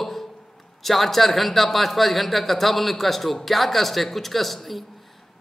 चार चार घंटा पाँच पाँच घंटा कथा बोलने कष्ट हो। क्या कष्ट है? कुछ कष्ट नहीं।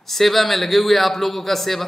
सेवा में लगे हुए आप लोगों का सेवा।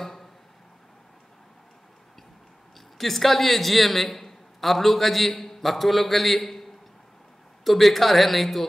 किसका लिए जिए में? आप लोगों का जिए, भक्तों लोग के लिए? तो बेकार है, नहीं तो।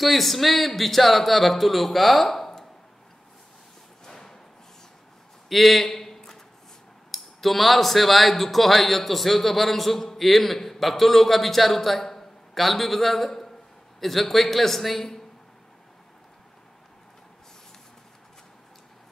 तो इसमें विचार आता है भक्तों लोगों का, ये तुम्हार सेवाए दुखो है, यह तो सेव तो परम सुख, ये भक्तों लोगों का विचार होता है। काल भी बता दे, इसमें कोई क्लेश नहीं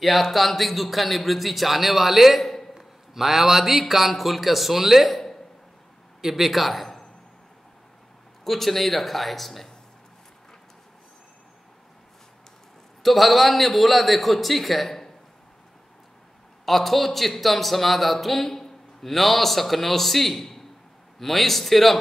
यह तांत्रिक दुख का निवृत्ति चाहने वाले मायावादी कान खोल कर सुन ले, ये बेकार है। कुछ नहीं रखा है इसमें। तो भगवान ने बोला, देखो, ठीक है। अथो चित्तम समाधा तुम न सकनोसी मई स्थिरम,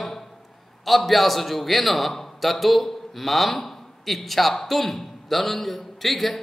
अभ्यास जोगे न ततो माम इच्छा तुम धनुंजय, ठीक है।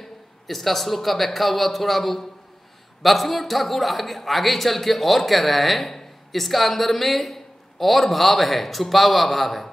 इसका श्लोक का व्याख्या हुआ थोड़ा बहुत। भक्तिमोहन ठाकुर आगे आगे चल के और कह रहे हैं, इसका अंदर में और भाव है, छुपा हुआ भाव है।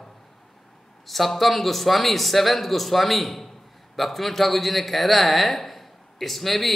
सप्तम गोस्वामी, सेवेंथ गोस्वामी भक्तिमोहन ठाकुर जी ने कह रहा है, इसमें भी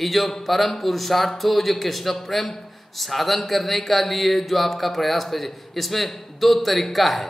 ये जो परम पुरुषार्थो, जो कृष्ण प्रेम साधन करने का लिए जो आपका प्रयास इसमें दो तरीका है।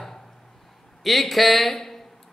एक है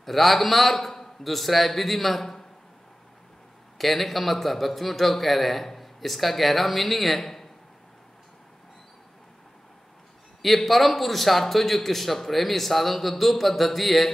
रागमार्ग दूसरा है विधि मार्ग। कहने का मतलब भक्ति ठाकुर कह रहे हैं इसका गहरा मीनिंग है। ये परम पुरुषार्थो जो कृष्ण प्रेमी साधन को दो पद्धति है।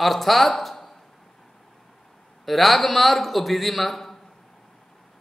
अर्थात राग मार्ग और विधि मार्ग।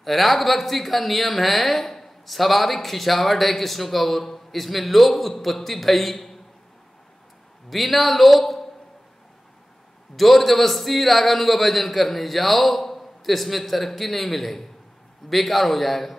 राग भक्ति का नियम है, स्वाभाविक खिंचावट है कृष्ण का ओर। इसमें लोभ उत्पत्ति भई। बिना लोभ, ज़ोर जबरस्ती रागानु का भजन करने जाओ तो इसमें तरक्की नहीं मिलेगी। बेकार हो जाएगा।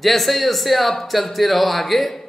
जैसे जैसे आप चलते रहो आगे,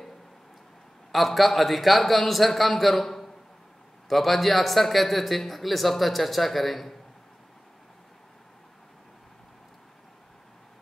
आपका अधिकार का अनुसार काम करो। पापा जी अक्सर कहते थे, अगले सप्ताह चर्चा करेंगे।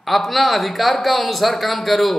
अपना अधिकार का अनुसार काम करो,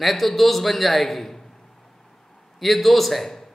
नहीं तो दोष बन जाएगी। ये दोष है।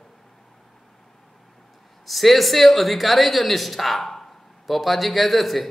से से अधिकारे जो निष्ठा पापा जी कहते थे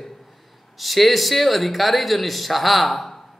शेषे अधिकारी जो निष्ठा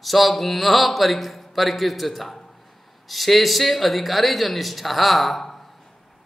सगुण परिकृत था। शेषे अधिकारी जो निष्ठा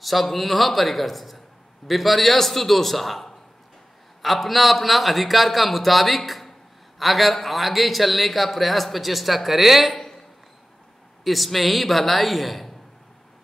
सगुण परिकृत था। विपर्यस्तु दोष। अपना अपना अधिकार का मुताबिक अगर आगे चलने का प्रयास प्रचेष्टा करे, इसमें ही भलाई है।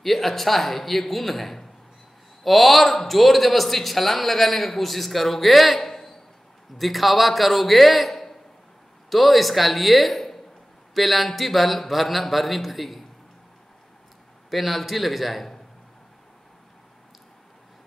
ये अच्छा है, ये गुण है। और ज़ोर जबरस्ती छलांग लगाने का कोशिश करोगे दिखावा करोगे तो इसका लिए पेनाल्टी भर, भरना, भरनी पड़ेगी। पेनाल्टी लग जाए।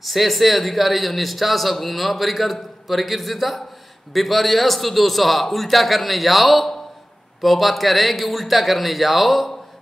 से से अधिकारी जो निष्ठा, सगुण परिकृतिता विपर्यस्तु दोष, उल्टा करने जाओ प्रभुपात कह रहे हैं कि उल्टा करने जाओ,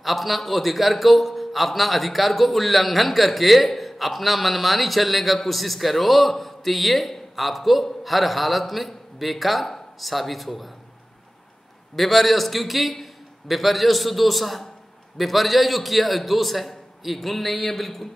अपना अधिकार को, अपना अधिकार को उल्लंघन करके अपना मनमानी चलने का कोशिश करो तो ये आपको हर हालत में बेकार साबित होगा। विपर्यस क्योंकि विपर्यस दोष है। विपर्य जो किया, दोष है, ये गुण नहीं है बिल्कुल।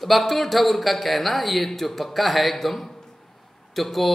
तो भक्तों ठाकुर का कहना ये जो पक्का है एकदम तो को,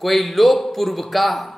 कोई लोभ पूर्व का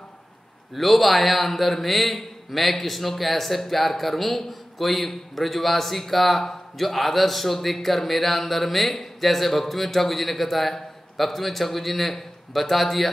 लोभ आया अंदर में, मैं कृष्ण को ऐसे प्यार करूँ, कोई ब्रजवासी का जो आदर्श देखकर मेरा अंदर में, जैसे भक्ति में ठाकुर जी ने कहा है भक्ति में ठाकुर जी ने बता दिया,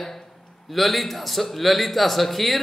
ललिता ललिता सखीर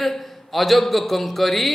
अयोग्य कंकरी,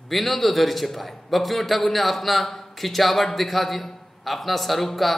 विनोद धरी पाए भक्ति ठाकुर ने अपना खिंचावट दिखा दिया, अपना स्वरूप का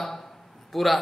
पूरा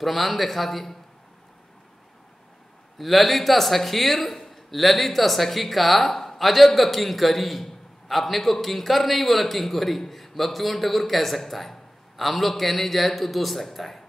प्रमाण दिखा दिया। ललिता सखीर, ललिता सखी का अजग किंकरी। आपने को किंकर नहीं बोला, किंकरी। भक्तिमोहन ठाकुर कह सकता है। हम लोग कहने जाए तो दोष लगता है।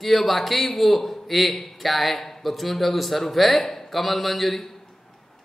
कि वाकई वो ए क्या है? भक्तिमोहन ठाकुर स्वरूप है कमल मंजूरी।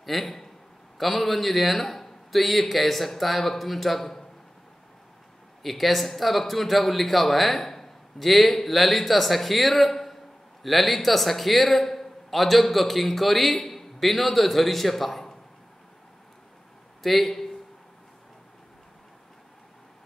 है? कमल मंजूरी है ना? तो ये कह सकता है भक्तिमोहन ठाकुर ये कह सकता है भक्तिमोहन ठाकुर लिखा हुआ है, जे ललिता सखीर ललिता सखीर अयोग्य किंकरी, विनोद धरी से पाए। ते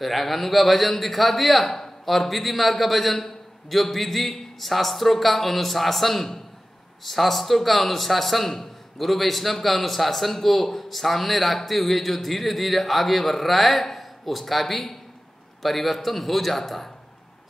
रागानु का भजन दिखा दिया और विधि मार्ग का भजन, जो विधि शास्त्रों का अनुशासन, शास्त्रों का अनुशासन, गुरु वैष्णव का अनुशासन को सामने रखते हुए जो धीरे धीरे आगे बढ़ रहा है, उसका भी परिवर्तन हो जाता है,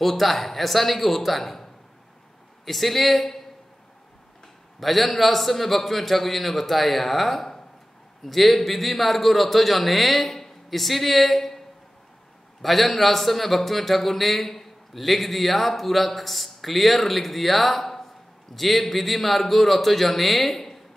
होता है। ऐसा नहीं कि होता नहीं। इसीलिए भजन रहस्य में भक्ति ठाकुर जी ने बताया, जे विधि मार्गो रथ जने, इसीलिए भजन रहस्य में भक्ति ठाकुर ने लिख दिया, पूरा क्लियर लिख दिया, जे विधि मार्गो रथ जने,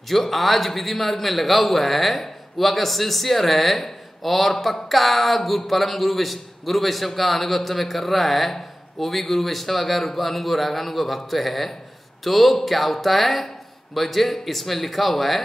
जो आज विधि मार्ग में लगा हुआ है, वो अगर सिंसियर है, और पक्का गुरु, परम गुरु गुरु वैष्णव का अनुगत्य में कर रहा है, वो भी गुरु वैष्णव अगर अनुगो, रागानुगो भक्त है तो क्या होता है? बच्चे, इसमें लिखा हुआ है,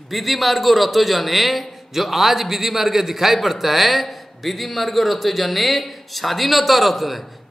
विधि मार्गो रतो जने, जो आज विधि मार्ग दिखाई पड़ता है विधि मार्ग रतो जने, स्वाधीनता रतो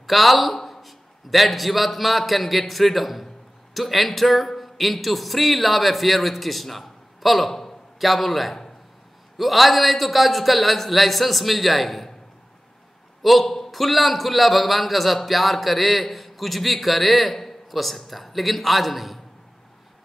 काल जीवात्मा can get freedom to enter into free love affair with Krishna follow, क्या बोल रहा है? वो आज नहीं तो कल उसका लाइसेंस मिल जाएगी। वो खुल्ला खुल्ला भगवान का साथ प्यार करे, कुछ भी करे, हो सकता लेकिन आज नहीं।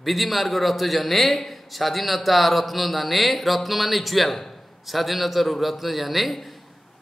विधि मार्ग रत्न जने, स्वाधीनता रत्न दाने रत्न माने ज्वेल स्वाधीनता रूप रत्न जाने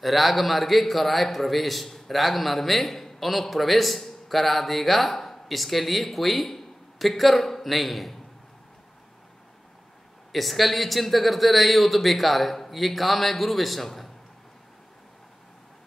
राग मार्गे कराए प्रवेश। राग मार्ग में अनुप्रवेश करा देगा। इसके लिए कोई फ़िक्र नहीं है। इसका लिए चिंता करते रहिए, वो तो बेकार है। ये काम है गुरु वैष्णव का।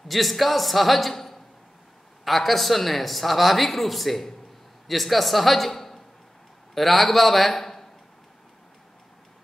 जिसका सहज आकर्षण है, स्वाभाविक रूप से, जिसका सहज रागभाव है,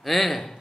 हैं?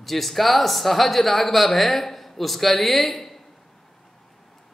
जिसका सहज रागभाव है उसका लिए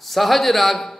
सहज राग,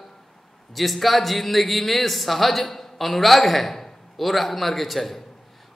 जिसका ज़िंदगी में सहज अनुराग है, वो राग मार के चले।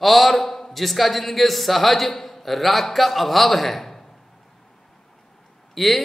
और जिसका ज़िंदगी सहज राग का अभाव है, ये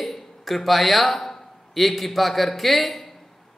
कृपया, ये कृपा करके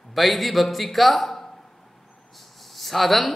वैधि भक्ति का साधन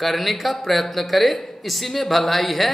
करने का प्रयत्न करे, इसी में भलाई है।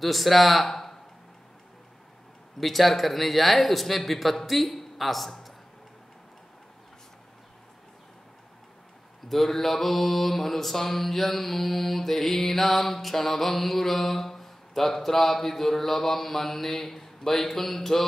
दूसरा विचार करने जाए, उसमें विपत्ति आ सकता दुर्लभो मनुषम जन्म देहीनाम क्षणभंगुर तत्रापि दुर्लभम मन्ने वैकुंठो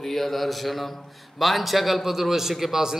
प्रिय दर्शनम वाछा कल्पतुर्वश्य के पास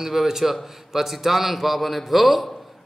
पतितानंग पावन भ्यो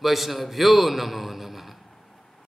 वैष्णव भ्यो नमो नमो।